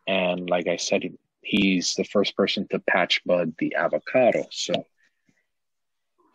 And like I said, he's the first person to patch bud the avocado. So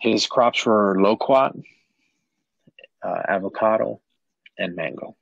his crops were loquat, uh, avocado, and mango.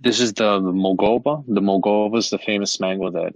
This is the, the Mulgoba. The Mulgoba is the famous mango that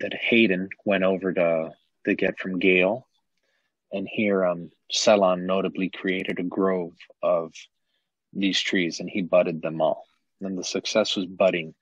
that Hayden went over to to get from Gale, and here um, Cellon notably created a grove of these trees, and he budded them all. And the success was budding.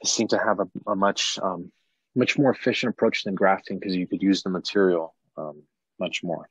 It seemed to have a, a much um, much more efficient approach than grafting because you could use the material um, much more.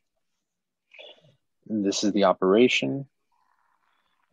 And this is the operation.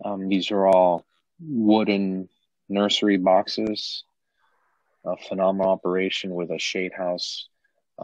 Um, these are all wooden nursery boxes a phenomenal operation with a shade house,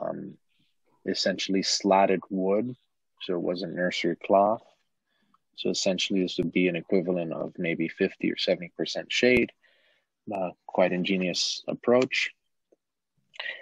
um, essentially slatted wood, so it wasn't nursery cloth. So essentially, this would be an equivalent of maybe 50 or 70% shade. Uh, quite ingenious approach.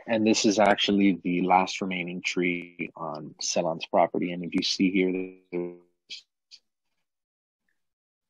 And this is actually the last remaining tree on Cellon's property. And if you see here, there's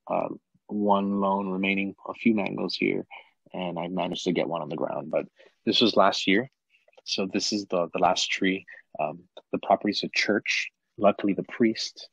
uh, one lone remaining, a few mangoes here and I managed to get one on the ground. But this was last year, so this is the the last tree. Um, the property is a church. Luckily, the priest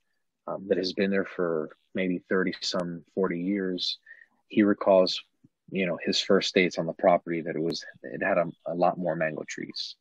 um, that has been there for maybe thirty some forty years, he recalls, you know, his first dates on the property that it was it had a, a lot more mango trees,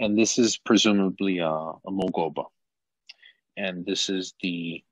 and this is presumably a, a mulgoba, and this is the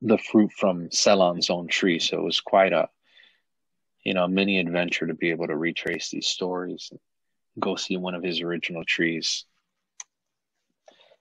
the fruit from Cellon's own tree. So it was quite a you know, mini adventure to be able to retrace these stories and go see one of his original trees.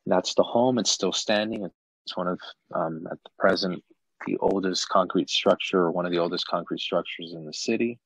That's the home. It's still standing. It's one of, um, at the present, the oldest concrete structure, or one of the oldest concrete structures in the city.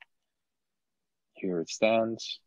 Here it stands.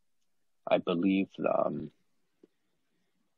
I believe, um,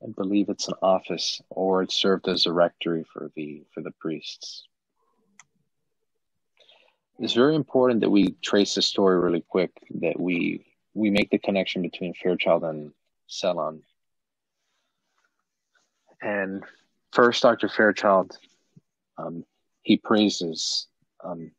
I believe it's an office, or it served as a rectory for the for the priests it's very important that we trace the story really quick, that we we make the connection between Fairchild and Cellon. And first, Dr. Fairchild, um, he praises um,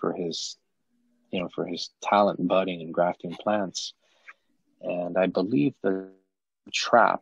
for his, you know, for his talent budding and grafting plants. And I believe the Trapp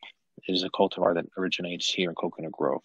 is a cultivar that originates here in Coconut Grove.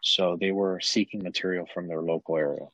So they were seeking material from their local area.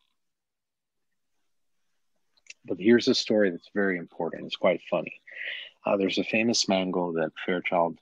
But here's a story that's very important. It's quite funny. Uh, there's a famous mango that Fairchild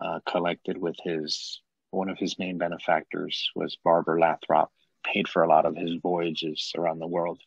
uh, collected with his one of his main benefactors was Barbour Lathrop, paid for a lot of his voyages around the world.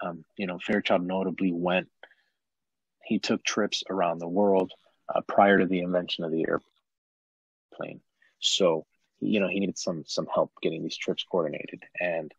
Um, you know, Fairchild notably went. He took trips around the world uh, prior to the invention of the airplane. So you know he needed some some help getting these trips coordinated and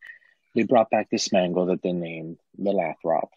they brought back this mango that they named the lathrop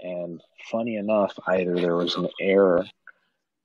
and funny enough either there was an error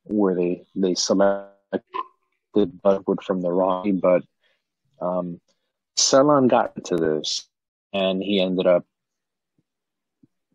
where they they selected budwood from the wrong but um Cellon got into this and he ended up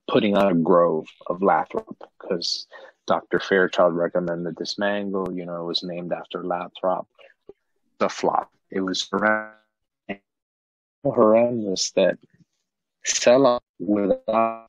putting on a grove of lathrop because Dr. Fairchild recommended this mango. You know, it was named after Lathrop the flop. It was horrendous that Cellon without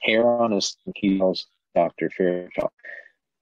hair on his heels, Dr. Fairchild.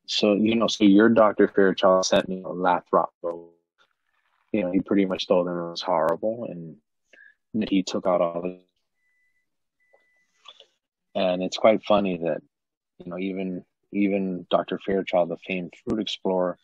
So you know, so your Dr. Fairchild sent me a Lathrop you know, he pretty much told him it was horrible and that he took out all the. And it's quite funny that, you know, even even Dr. Fairchild, the famed fruit explorer,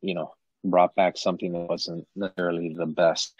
you know, brought back something that wasn't necessarily the best.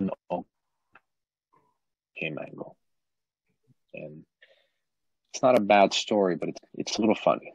No, okay, mango, and it's not a bad story, but it's it's a little funny.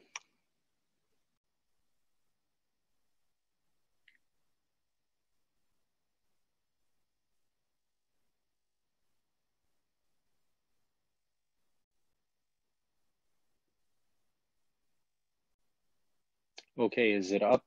Okay, is it up?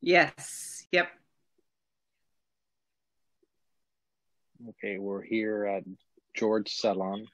Yes. Yep. Okay, we're here at George Cellon.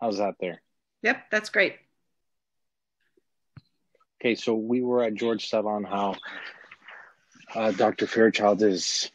How's that there? Yep. That's great. Okay, so we were at George Cellon. How uh, Dr. Fairchild is,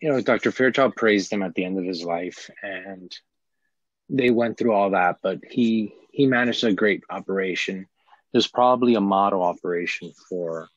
you know, Dr. Fairchild praised him at the end of his life, and they went through all that, but he he managed a great operation. There's probably a model operation for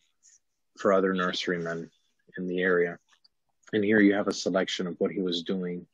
for other nurserymen in the area. And here you have a selection of what he was doing.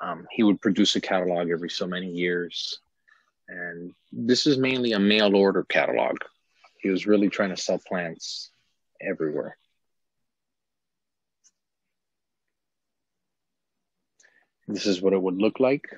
Um, he would produce a catalog every so many years. And this is mainly a mail order catalog. He was really trying to sell plants everywhere. This is what it would look like.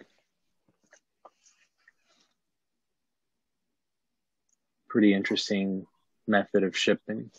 Pretty interesting method of shipping.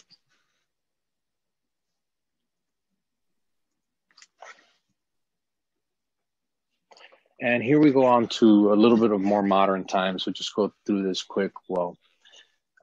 And here we go on to a little bit of more modern times. So just go through this quick. Well,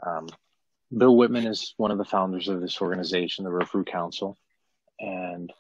um, Bill Whitman is one of the founders of this organization, the Fruit Council, and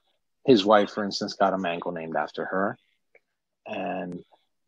his wife, for instance, got a mango named after her. And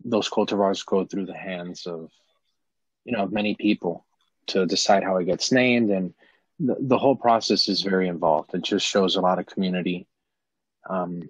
those cultivars go through the hands of, you know, many people to decide how it gets named. And the, the whole process is very involved. It just shows a lot of community. Um,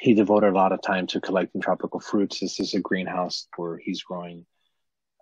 he devoted a lot of time to collecting tropical fruits. This is a greenhouse where he's growing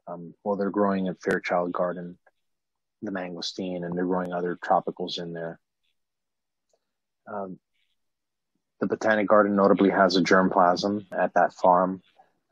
um, well they're growing at fairchild garden the mangosteen and they're growing other tropicals in there. Um, the botanic garden notably has a germplasm at that farm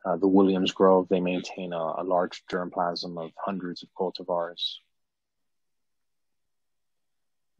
uh, the Williams Grove, they maintain a, a, large germplasm of hundreds of cultivars.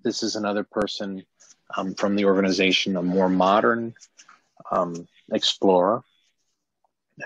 This is another person um, from the organization, a more modern um, explorer,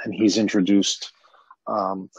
and he's introduced um,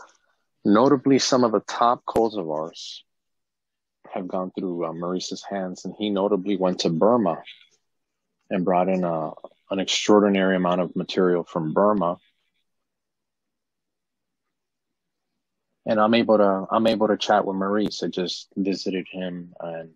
notably some of the top cultivars have gone through uh, Maurice's hands, and he notably went to Burma and brought in a, an extraordinary amount of material from Burma and I'm able to I'm able to chat with Maurice. I just visited him, and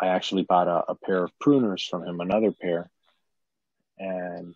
I actually bought a, a pair of pruners from him, another pair, and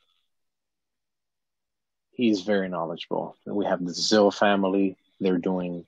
he's very knowledgeable. We have the Zill family; they're doing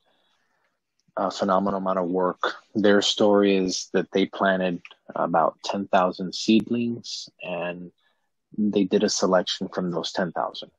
a phenomenal amount of work. Their story is that they planted about ten thousand seedlings, and they did a selection from those ten thousand,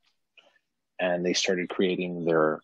and they started creating their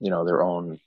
you know, their own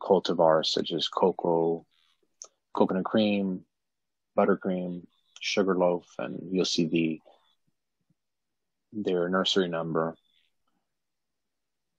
cultivars such as cocoa, coconut cream, buttercream, sugarloaf, and you'll see the their nursery number,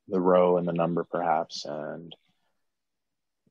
the row and the number perhaps, and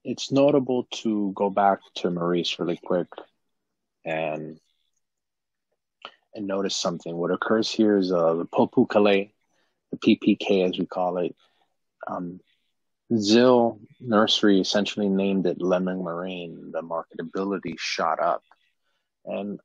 it's notable to go back to Maurice really quick and and notice something. What occurs here is uh, the Popu Kale, the PPK as we call it. Um, Zill Nursery essentially named it Lemon Meringue. The marketability shot up, and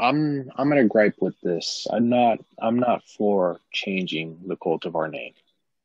I'm I'm gonna gripe with this. I'm not I'm not for changing the cultivar name,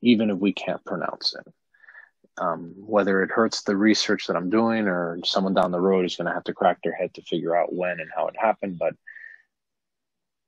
even if we can't pronounce it. Um, whether it hurts the research that I'm doing, or someone down the road is going to have to crack their head to figure out when and how it happened. But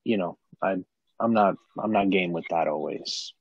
you know, I I'm not I'm not game with that always.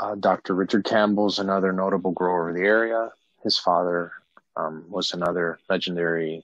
Uh, Dr. Richard Campbell is another notable grower of the area. His father um, was another legendary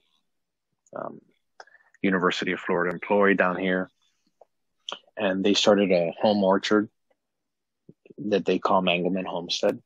um, University of Florida employee down here. And they started a home orchard that they call Mangleman Homestead.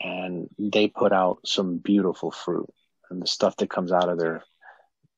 and they put out some beautiful fruit, and the stuff that comes out of their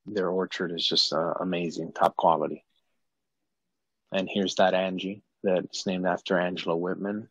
their orchard is just uh, amazing, top quality. And here's that Angie that's named after Angela Whitman,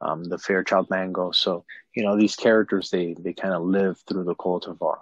um, the Fairchild mango. So you know these characters they they kind of live through the cultivar.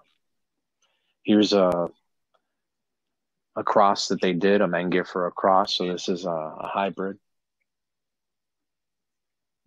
Here's a a cross that they did, a Mangifera cross. So this is a, a hybrid,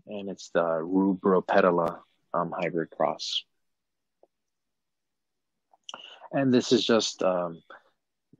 and it's the Rubropetala um, hybrid cross. And this is just um,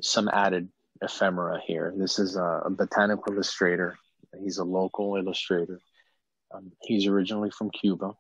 some added ephemera here. This is a, a botanical illustrator. He's a local illustrator. Um, he's originally from Cuba,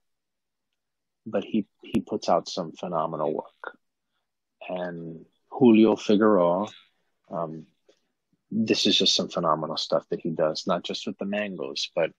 but he he puts out some phenomenal work. And Julio Figueroa, um, this is just some phenomenal stuff that he does, not just with the mangoes, but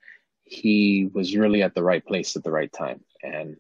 he was really at the right place at the right time. And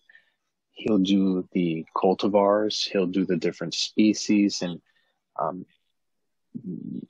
he'll do the cultivars, he'll do the different species, and um,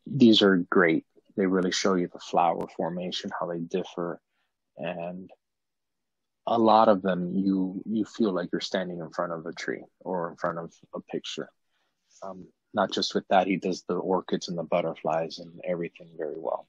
these are great. They really show you the flower formation, how they differ, and a lot of them you you feel like you're standing in front of a tree or in front of a picture. Um, not just with that, he does the orchids and the butterflies and everything very well.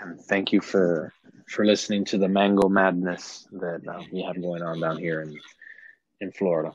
And thank you for for listening to the mango madness that uh, we have going on down here in in Florida.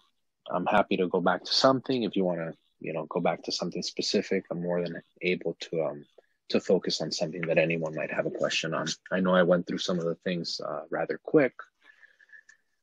I'm happy to go back to something. If you want to, you know, go back to something specific, I'm more than able to um to focus on something that anyone might have a question on. I know I went through some of the things uh, rather quick,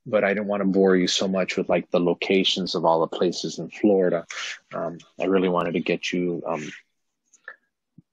but I didn't want to bore you so much with like the locations of all the places in Florida. Um, I really wanted to get you, um,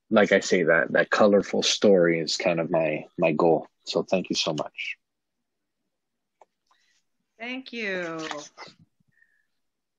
like I say, that that colorful story is kind of my my goal. So thank you so much. Thank you.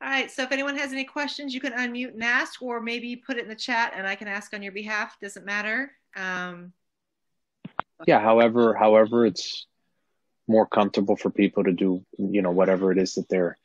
All right, so if anyone has any questions, you can unmute and ask, or maybe put it in the chat and I can ask on your behalf. Doesn't matter. Um, yeah, however, however it's more comfortable for people to do, you know, whatever it is that they're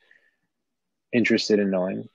interested in knowing.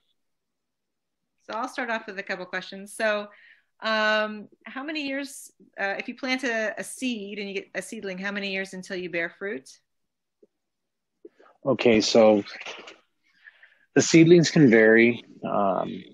So I'll start off with a couple questions. So, um, how many years, uh, if you plant a, a, seed and you get a seedling, how many years until you bear fruit? Okay, so the seedlings can vary. Um,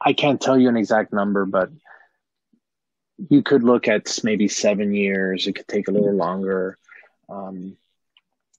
I can't tell you an exact number, but you could look at maybe seven years. It could take a little longer, um,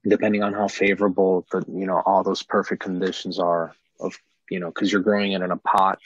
depending on how favorable the you know all those perfect conditions are of you know because you're growing it in a pot,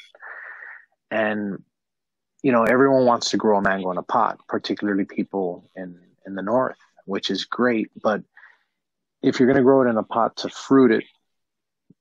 and you know everyone wants to grow a mango in a pot, particularly people in in the north, which is great. But if you're going to grow it in a pot to fruit it,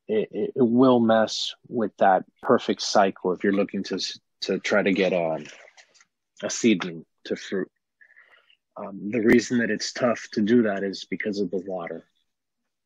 it, it will mess with that perfect cycle if you're looking to to try to get a a seedling to fruit. Um, the reason that it's tough to do that is because of the water,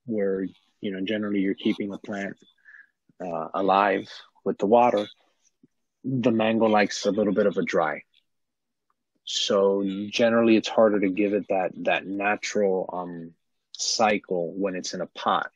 where you know generally you're keeping the plant uh, alive with the water. The mango likes a little bit of a dry, so generally it's harder to give it that that natural um, cycle when it's in a pot.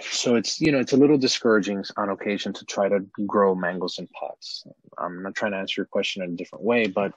So it's you know it's a little discouraging on occasion to try to grow mangoes in pots. I'm not trying to answer your question in a different way but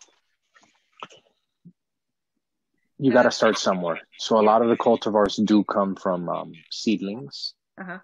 you got to start somewhere. So a lot of the cultivars do come from um, seedlings. Uh-huh.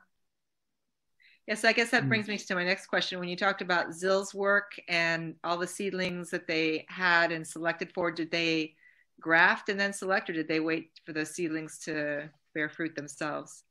Yes i guess that brings me to my next question. When you talked about zill's work and all the seedlings that they had and selected for did they graft and then select or did they wait for the seedlings to bear fruit themselves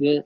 well,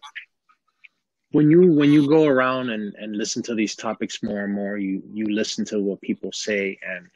when you when you go around and, and listen to these topics more and more, you you listen to what people say, and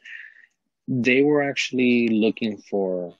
they were actually looking for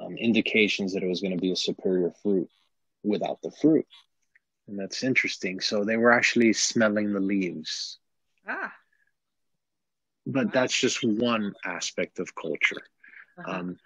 um, indications that it was going to be a superior fruit without the fruit, and that's interesting. So they were actually smelling the leaves. Ah. But that's just one aspect of culture. Uh-huh. Um,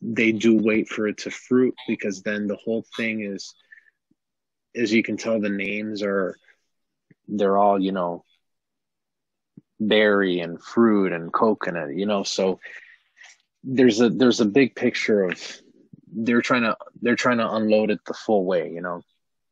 they do wait for it to fruit because then the whole thing is as you can tell the names are they're all you know berry and fruit and coconut you know so there's a there's a big picture of they're trying to they're trying to unload it the full way you know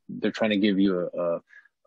they're trying to give you a, a,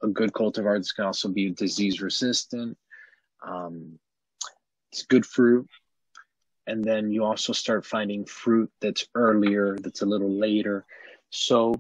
a good cultivar that's can also be disease resistant um, it's good fruit. And then you also start finding fruit that's earlier, that's a little later. So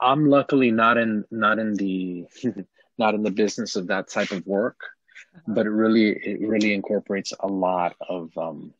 I'm luckily not in not in the not in the business of that type of work, uh-huh. but it really it really incorporates a lot of um,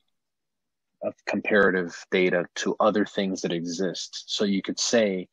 of comparative data to other things that exist. So you could say,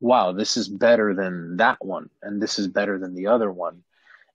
wow, this is better than that one, and this is better than the other one.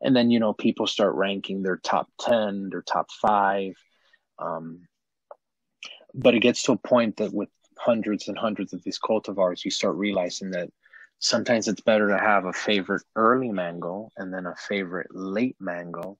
And then, you know, people start ranking their top 10, their top five. Um, but it gets to a point that with hundreds and hundreds of these cultivars, you start realizing that sometimes it's better to have a favorite early mango and then a favorite late mango.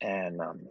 And um,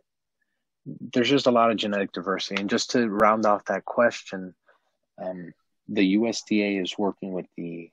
there's just a lot of genetic diversity. And just to round off that question, um, the USDA is working with the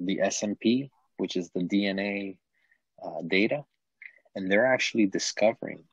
the SNP, which is the DNA uh, data, and they're actually discovering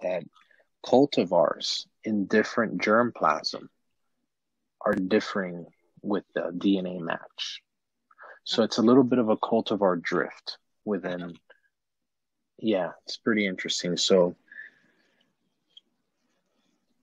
that cultivars in different germplasm are differing with the DNA match. So it's a little bit of a cultivar drift within. Yeah, it's pretty interesting. So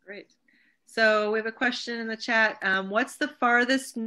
Great. So we have a question in the chat. Um, what's the farthest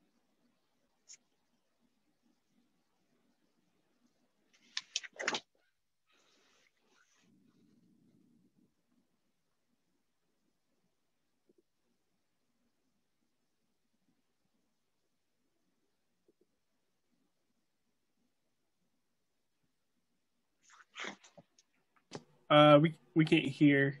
Uh, we we can't hear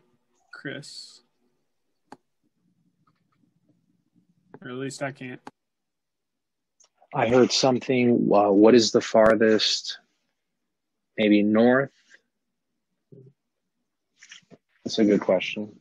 Chris, or at least I can't. I heard something. Uh, what is the farthest? Maybe north. That's a good question.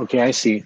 Okay, I see.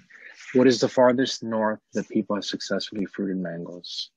What is the farthest north that people have successfully fruited mangoes?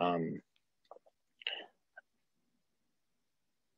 Um,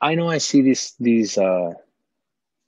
I know I see these these uh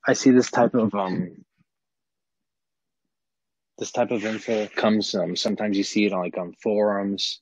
I see this type of um this type of info comes um sometimes you see it on like on forums.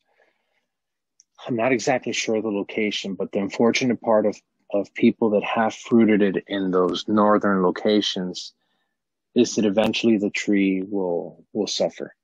I'm not exactly sure the location, but the unfortunate part of of people that have fruited it in those northern locations is that eventually the tree will will suffer.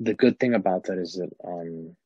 The good thing about that is that um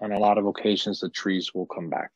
on a lot of occasions the trees will come back.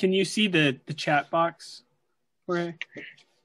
Can you see the the chat box, Jorge?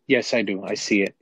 Yes, I do. I see it.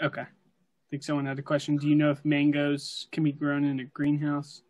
Okay. I think someone had a question. Do you know if mangoes can be grown in a greenhouse?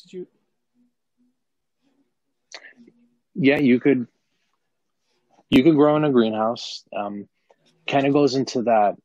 Did you? Yeah, you could. You could grow in a greenhouse. Um, kind of goes into that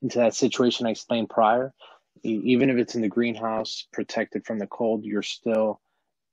into that situation I explained prior. Even if it's in the greenhouse, protected from the cold, you're still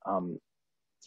um,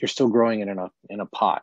you're still growing it in a in a pot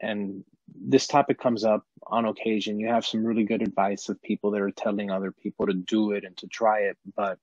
and this topic comes up on occasion you have some really good advice of people that are telling other people to do it and to try it but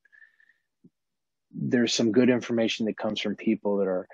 there's some good information that comes from people that are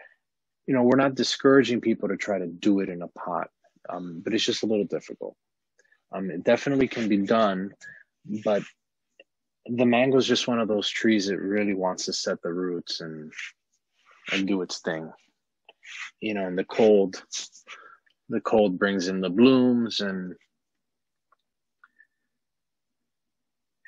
you know we're not discouraging people to try to do it in a pot um, but it's just a little difficult. Um, it definitely can be done but the mango is just one of those trees that really wants to set the roots and and do its thing. You know, and the cold, the cold brings in the blooms and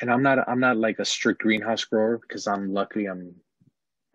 and I'm not I'm not like a strict greenhouse grower because I'm lucky I'm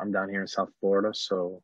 I'm down here in South Florida, so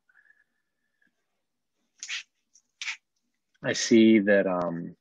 I see that um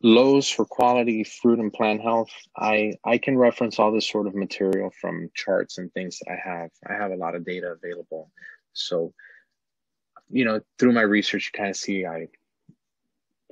for quality fruit and plant health. I I can reference all this sort of material from charts and things that I have. I have a lot of data available. So, you know, through my research, you kind of see I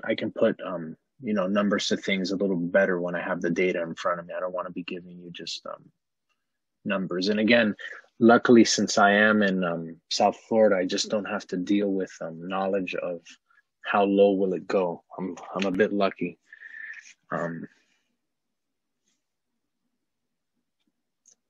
I can put um, you know, numbers to things a little better when I have the data in front of me. I don't want to be giving you just um, numbers. And again, luckily, since I am in um, South Florida, I just don't have to deal with um, knowledge of how low will it go? I'm I'm a bit lucky. Um,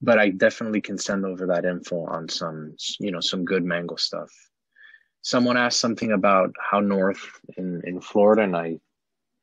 but I definitely can send over that info on some, you know, some good mango stuff. Someone asked something about how north in, in Florida, and I,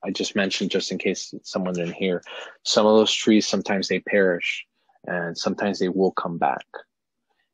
I just mentioned just in case someone didn't hear, some of those trees sometimes they perish, and sometimes they will come back.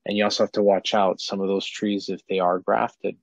And you also have to watch out some of those trees if they are grafted,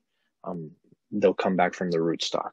um, they'll come back from the rootstock.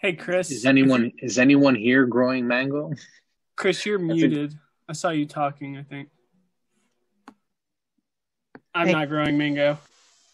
Hey, Chris. Is anyone is anyone here growing mango? Chris, you're muted. I saw you talking. I think. I'm Hey. not growing mango.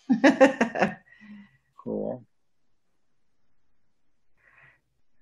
Cool.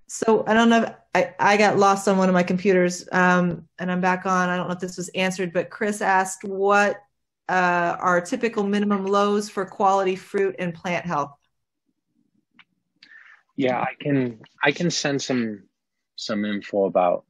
So I don't know. If, I I got lost on one of my computers, um, and I'm back on. I don't know if this was answered, but Chris asked what uh, are typical minimum lows for quality fruit and plant health. Yeah, I can I can send some some info about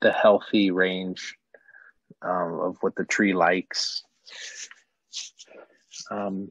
the healthy range um, of what the tree likes. Um,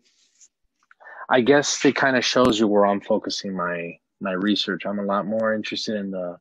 I guess it kind of shows you where I'm focusing my my research. I'm a lot more interested in the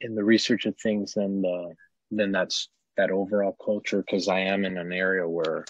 in the research of things than the than that's that overall culture because I am in an area where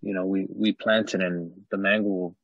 you know we we planted and the mango will,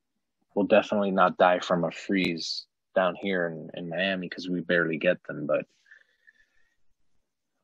will definitely not die from a freeze down here in, in Miami because we barely get them but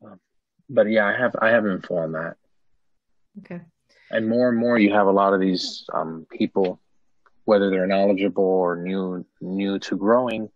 um, but yeah I have I have info on that Okay. And more and more you have a lot of these um, people whether they're knowledgeable or new new to growing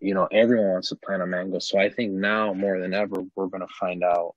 you know everyone wants to plant a mango. So i think now more than ever we're going to find out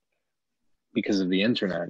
because of the internet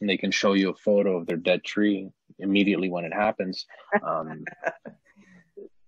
and they can show you a photo of their dead tree immediately when it happens. Um,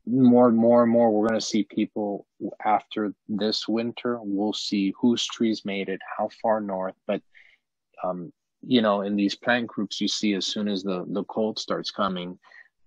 more and more and more we're going to see people after this winter we'll see whose trees made it how far north but um, you know in these plant groups you see as soon as the the cold starts coming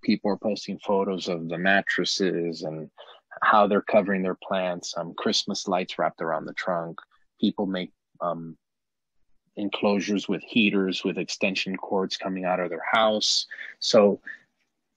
people are posting photos of the mattresses and how they're covering their plants um, christmas lights wrapped around the trunk. People make um, enclosures with heaters with extension cords coming out of their house. So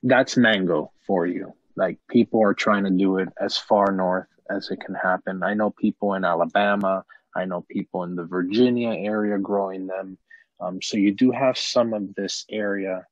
that's mango for you. Like people are trying to do it as far north as it can happen. I know people in alabama. I know people in the virginia area growing them um, so you do have some of this area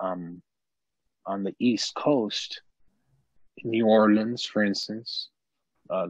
um, on the east coast new orleans for instance uh,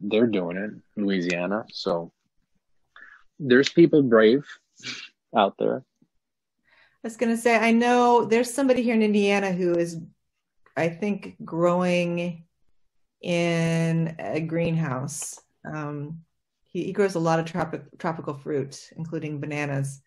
they're doing it louisiana so there's people brave out there I was going to say, I know there's somebody here in Indiana who is, I think, growing in a greenhouse. Um, he, he grows a lot of tropic, tropical fruit, including bananas.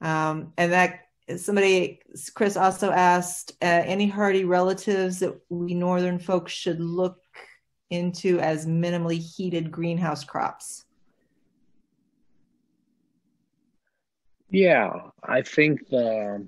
Um, and that somebody, Chris also asked, uh, any hardy relatives that we northern folks should look into as minimally heated greenhouse crops? Yeah, I think the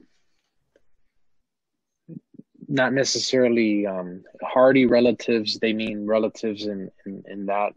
not necessarily um, hardy relatives. They mean relatives in in, in that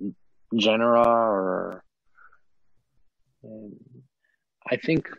genera, or um, I think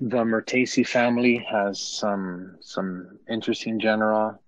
the Myrtaceae family has some some interesting genera,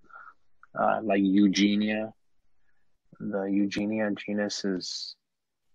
uh, like Eugenia. The Eugenia genus is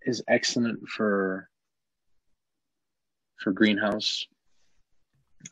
is excellent for for greenhouse.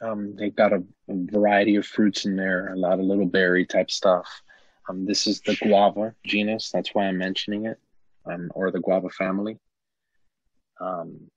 Um, they've got a, a, variety of fruits in there, a lot of little berry type stuff. Um, this is the guava genus. That's why I'm mentioning it, um, or the guava family. Um,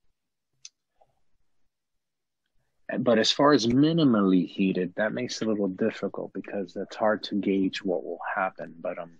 but as far as minimally heated, that makes it a little difficult because it's hard to gauge what will happen. But um,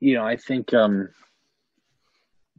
you know, I think um,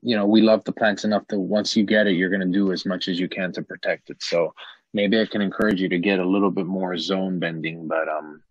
you know, we love the plants enough that once you get it, you're going to do as much as you can to protect it. So maybe I can encourage you to get a little bit more zone bending, but um,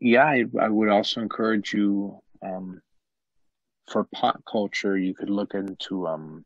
yeah, I, I would also encourage you um, for pot culture, you could look into um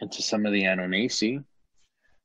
into some of the Annonaceae,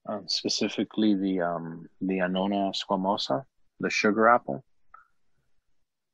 um, specifically the um the Annona squamosa, the sugar apple.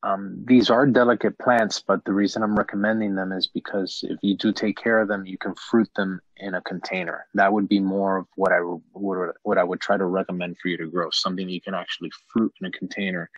Um, these are delicate plants, but the reason I'm recommending them is because if you do take care of them, you can fruit them in a container. That would be more of what I would what I would try to recommend for you to grow something you can actually fruit in a container.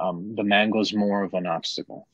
Um, the mango is more of an obstacle.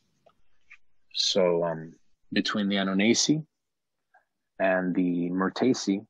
So um, between the Annonaceae and the Myrtaceae,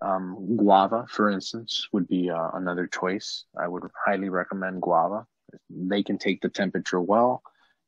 um, guava, for instance, would be uh, another choice. I would highly recommend guava. They can take the temperature well,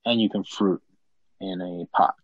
and you can fruit in a pot.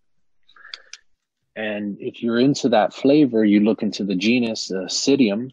And if you're into that flavor, you look into the genus Psidium,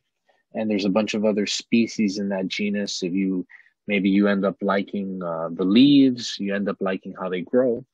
and there's a bunch of other species in that genus. If you maybe you end up liking uh, the leaves, you end up liking how they grow,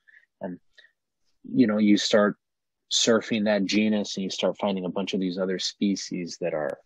and you know you start surfing that genus and you start finding a bunch of these other species that are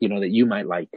you know that you might like.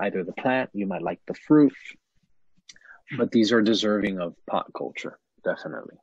Either the plant you might like the fruit but these are deserving of pot culture definitely.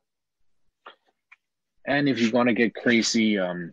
And if you want to get crazy um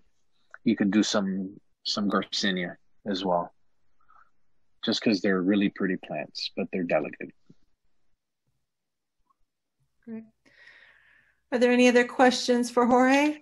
you can do some some garcinia as well just because they're really pretty plants but they're delicate Great. Are there any other questions for Jorge?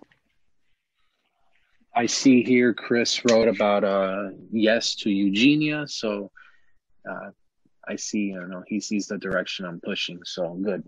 I see here Chris wrote about uh yes to Eugenia, so uh, I see you know he sees the direction I'm pushing, so good.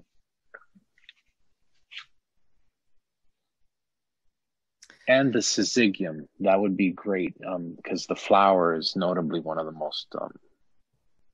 And the syzygium, that would be great because um, the flower is notably one of the most um,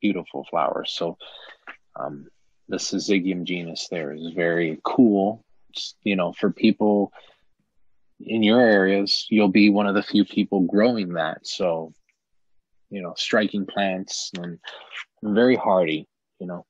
beautiful flowers. So um, the syzygium genus there is very cool you know, for people in your areas, you'll be one of the few people growing that. So, you know, striking plants and, and very hardy, you know.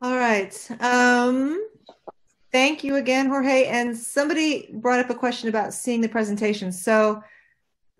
All right. Um, thank you again, Jorge. And somebody brought up a question about seeing the presentation. So,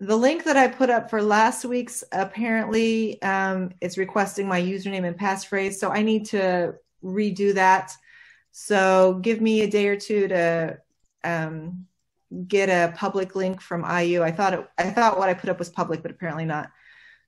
the link that I put up for last week's apparently um, it's requesting my username and passphrase, so I need to redo that. So give me a day or two to um, get a public link from IU. I thought it, I thought what I put up was public, but apparently not.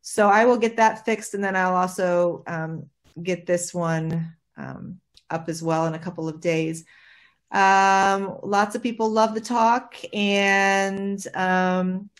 So I will get that fixed, and then I'll also um, get this one um, up as well in a couple of days. Um, lots of people love the talk, and um,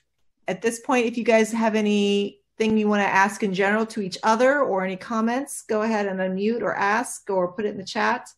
at this point, if you guys have anything you want to ask in general to each other or any comments, go ahead and unmute or ask or put it in the chat.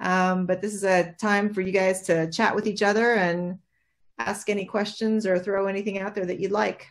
Um, but this is a time for you guys to chat with each other and ask any questions or throw anything out there that you'd like.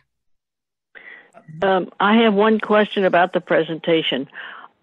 Um, I have one question about the presentation.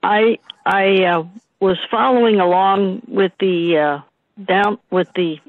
I I uh, was following along with the uh, down with the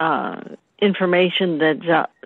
uh, information that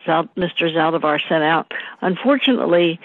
Zal, Mr. Zaldivar sent out. Unfortunately,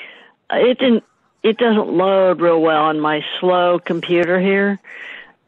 it didn't. It doesn't load real well on my slow computer here.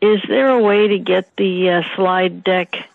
Is there a way to get the uh, slide deck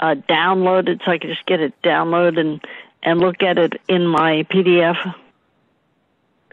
uh, downloaded so I can just get it downloaded and and look at it in my PDF?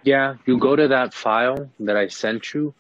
Yeah, you go to that file that I sent you,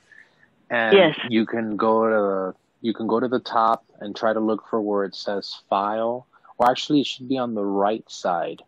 and yes. you can go to the, you can go to the top and try to look for where it says file or actually, it should be on the right side.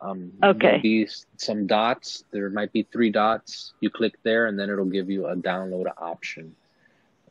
Um, okay. Be some dots. There might be three dots. You click there, and then it'll give you a download option.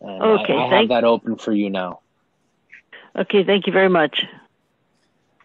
And okay. I, I have that open for you now. Okay. Thank you very much.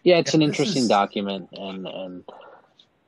Yeah, it's Yeah, an interesting is- document, and and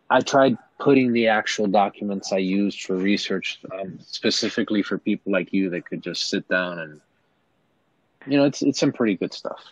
I tried putting the actual documents I used for research um, specifically for people like you that could just sit down and, you know, it's it's some pretty good stuff.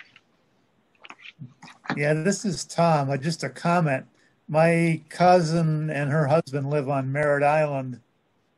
Yeah, this is Tom. Uh, Just a comment. My cousin and her husband live on Merritt Island,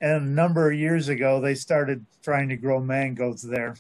and a number of years ago, they started trying to grow mangoes there.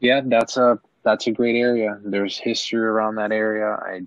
Yeah, that's a that's a great area. There's history around that area. I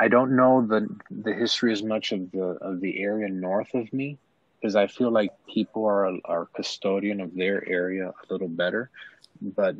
I don't know the the history as much of the of the area north of me because I feel like people are are custodian of their area a little better, but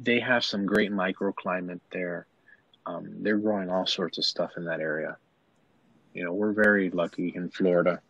they have some great microclimate there. Um, they're growing all sorts of stuff in that area. You know, we're very lucky in Florida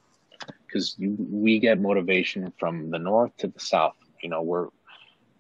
because we get motivation from the north to the south. You know, we're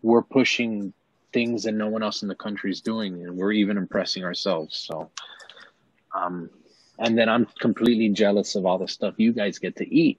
we're pushing things that no one else in the country is doing, and we're even impressing ourselves. So, um, and then I'm completely jealous of all the stuff you guys get to eat.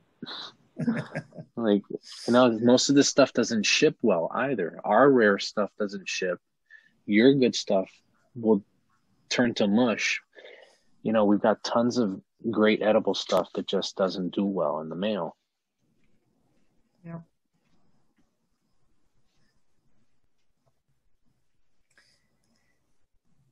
like, you know, most of this stuff doesn't ship well either. Our rare stuff doesn't ship. Your good stuff will turn to mush. You know, we've got tons of great edible stuff that just doesn't do well in the mail. Yeah.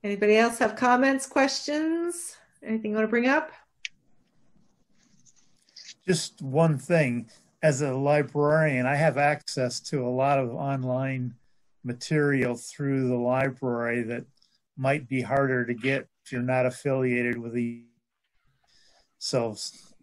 Anybody else have comments, questions? Anything you want to bring up? Just one thing. As a librarian, I have access to a lot of online material through the library that might be harder to get if you're not affiliated with the. So,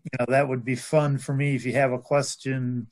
you know, that would be fun for me if you have a question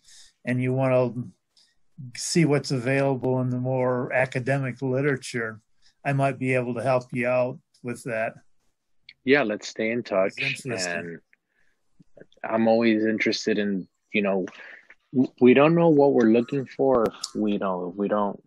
and you want to see what's available in the more academic literature. I might be able to help you out with that. Yeah, let's stay in touch. And I'm always interested in, you know, we don't know what we're looking for if we don't if we don't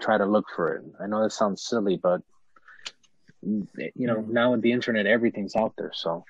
try to look for it. I know that sounds silly, but you know, now with the internet, everything's out there. So,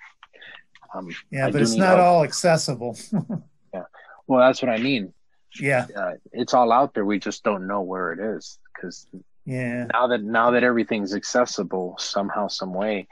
um, yeah, I but it's not help. all accessible. yeah, well, that's what I mean. Yeah, uh, it's all out there. We just don't know where it is because yeah, now that now that everything's accessible somehow, some way,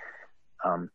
um,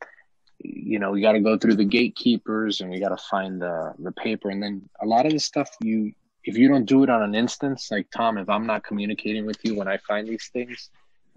you know, we got to go through the gatekeepers and we got to find the the paper, and then a lot of the stuff you if you don't do it on an instance, like Tom, if I'm not communicating with you when I find these things,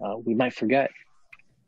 uh, we might forget.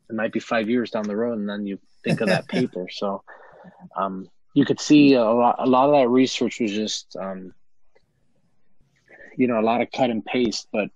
It might be five years down the road, and then you think of that paper. So, um, you could see a lot. A lot of that research was just, um, you know, a lot of cut and paste. But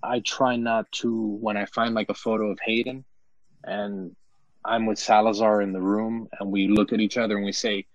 I try not to when I find like a photo of Haden, and I'm with Salazar in the room and we look at each other and we say,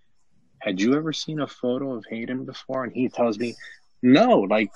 Had you ever seen a photo of Haden before? And he tells me, No, like,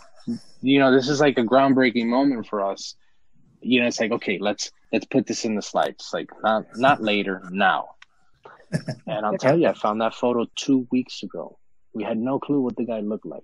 you know, this is like a groundbreaking moment for us. You know, it's like, okay, let's let's put this in the slides. Like not not later, now. And I'll tell you, I found that photo two weeks ago. We had no clue what the guy looked like.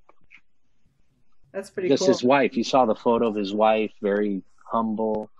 That's pretty Just cool. his wife. You saw the photo of his wife, very humble.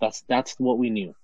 That's that's what we knew.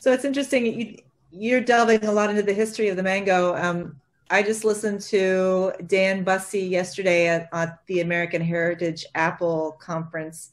So it's interesting. You, are delving a lot into the history of the mango. Um, I just listened to Dan Bussey yesterday at, at, the American Heritage Apple Conference,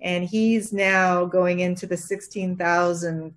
and he's now going into the 16,000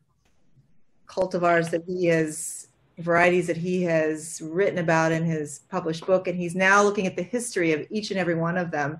cultivars that he has, varieties that he has written about in his published book, and he's now looking at the history of each and every one of them.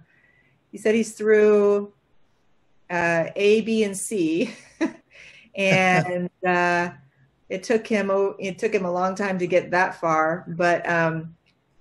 He said he's through uh, A, B, and C. and uh, it took him it took him a long time to get that far. But um,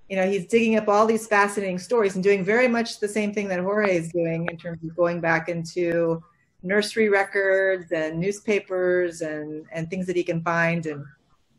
you know, he's digging up all these fascinating stories and doing very much the same thing that Jorge is doing in terms of going back into nursery records and newspapers and and things that he can find. And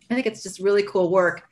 I think it's just really cool work.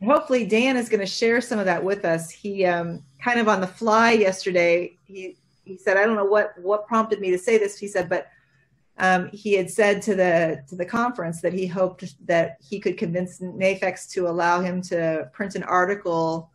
And hopefully, Dan is going to share some of that with us. He um, kind of on the fly yesterday. He he said, I don't know what what prompted me to say this. He said, but um, he had said to the to the conference that he hoped that he could convince NAFEX to allow him to print an article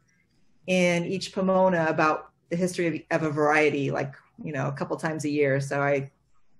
in each Pomona about the history of, of a variety, like you know, a couple times a year. So I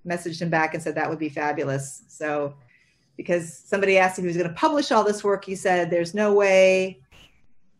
messaged him back and said that would be fabulous. So because somebody asked if he was going to publish all this work, he said there's no way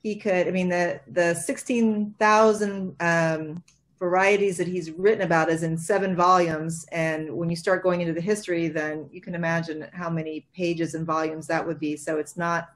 he could. I mean, the the sixteen thousand um, varieties that he's written about is in seven volumes. And when you start going into the history, then you can imagine how many pages and volumes that would be. So it's not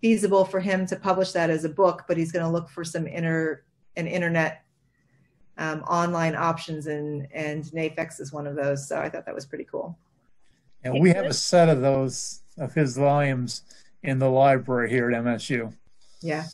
feasible for him to publish that as a book, but he's going to look for some inner and internet um, online options, and and NAFEX is one of those. So I thought that was pretty cool. And we have a set of those of his volumes in the library here at MSU. Yeah.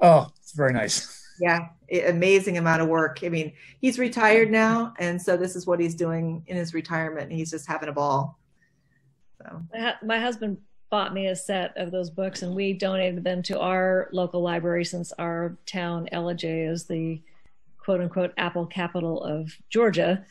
Oh, it's very nice. Yeah, amazing amount of work. I mean, he's retired now, and so this is what he's doing in his retirement. And he's just having a ball. So my husband bought me a set of those books, and we donated them to our local library since our town Ellijay is the quote unquote Apple capital of Georgia.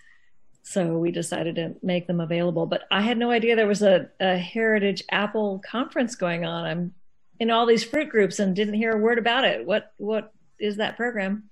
So we decided to make them available. But I had no idea there was a, a Heritage Apple conference going on. I'm in all these fruit groups and didn't hear a word about it. What what is that program?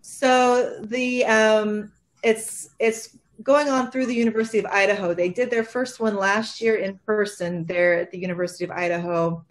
So the um, it's it's going on through the University of Idaho. They did their first one last year in person there at the University of Idaho.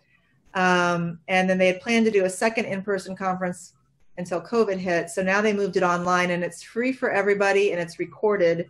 Um, and then they had planned to do a second in person conference until COVID hit. So now they moved it online and it's free for everybody and it's recorded.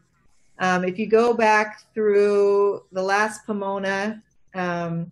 Um, if you go back through the last Pomona, um,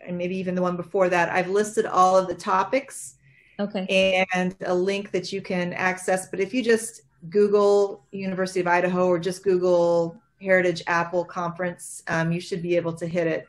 and maybe even the one before that, I've listed all of the topics Okay. and a link that you can access. But if you just Google University of Idaho or just Google Heritage Apple Conference, um, you should be able to hit it.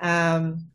Um,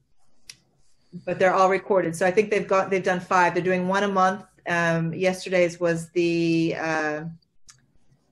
but they're all recorded. So I think they've got they've done five. They're doing one a month. Um, yesterday's was the uh,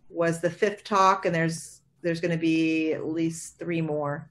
was the fifth talk, and there's there's going to be at least three more.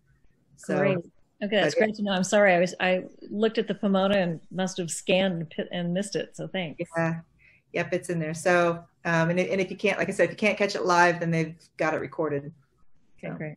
So Great. Okay, that's great to know. I'm sorry, I was I looked at the Pomona and must have scanned and and missed it. So thanks. Yeah. Yep, it's in there. So, um, and, it, and if you can't, like I said, if you can't catch it live, then they've got it recorded. Okay, So. great.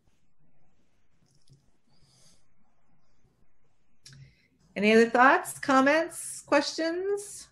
Any other thoughts, comments, questions?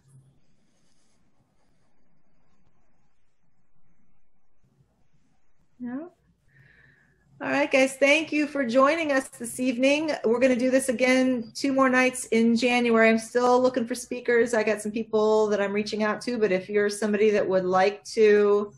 No? All right, guys, thank you for joining us this evening. We're going to do this again two more nights in January. I'm still looking for speakers. I got some people that I'm reaching out to, but if you're somebody that would like to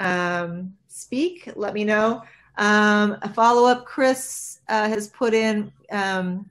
um, speak, let me know. Um, a follow up, Chris uh, has put in um,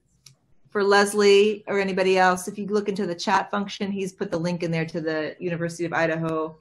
for Leslie or anybody else. If you look into the chat function, he's put the link in there to the University of Idaho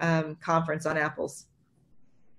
um, conference on apples.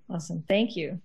Awesome. Thank you.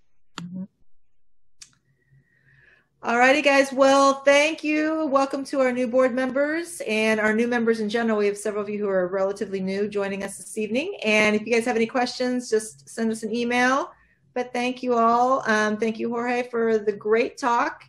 All righty, guys. Well, thank you. Welcome to our new board members and our new members in general. We have several of you who are relatively new joining us this evening. And if you guys have any questions, just send us an email. But thank you all. Um, thank you, Jorge, for the great talk.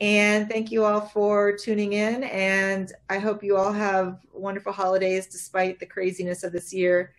And thank you all for tuning in. And I hope you all have wonderful holidays despite the craziness of this year.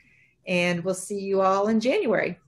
And we'll see you all in January.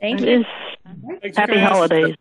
Thank you. Thanks, happy guys. holidays.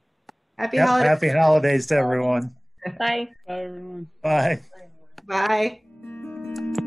Happy yep, holidays. Happy holidays to everyone. Bye. Bye, everyone. Bye. Bye. Bye.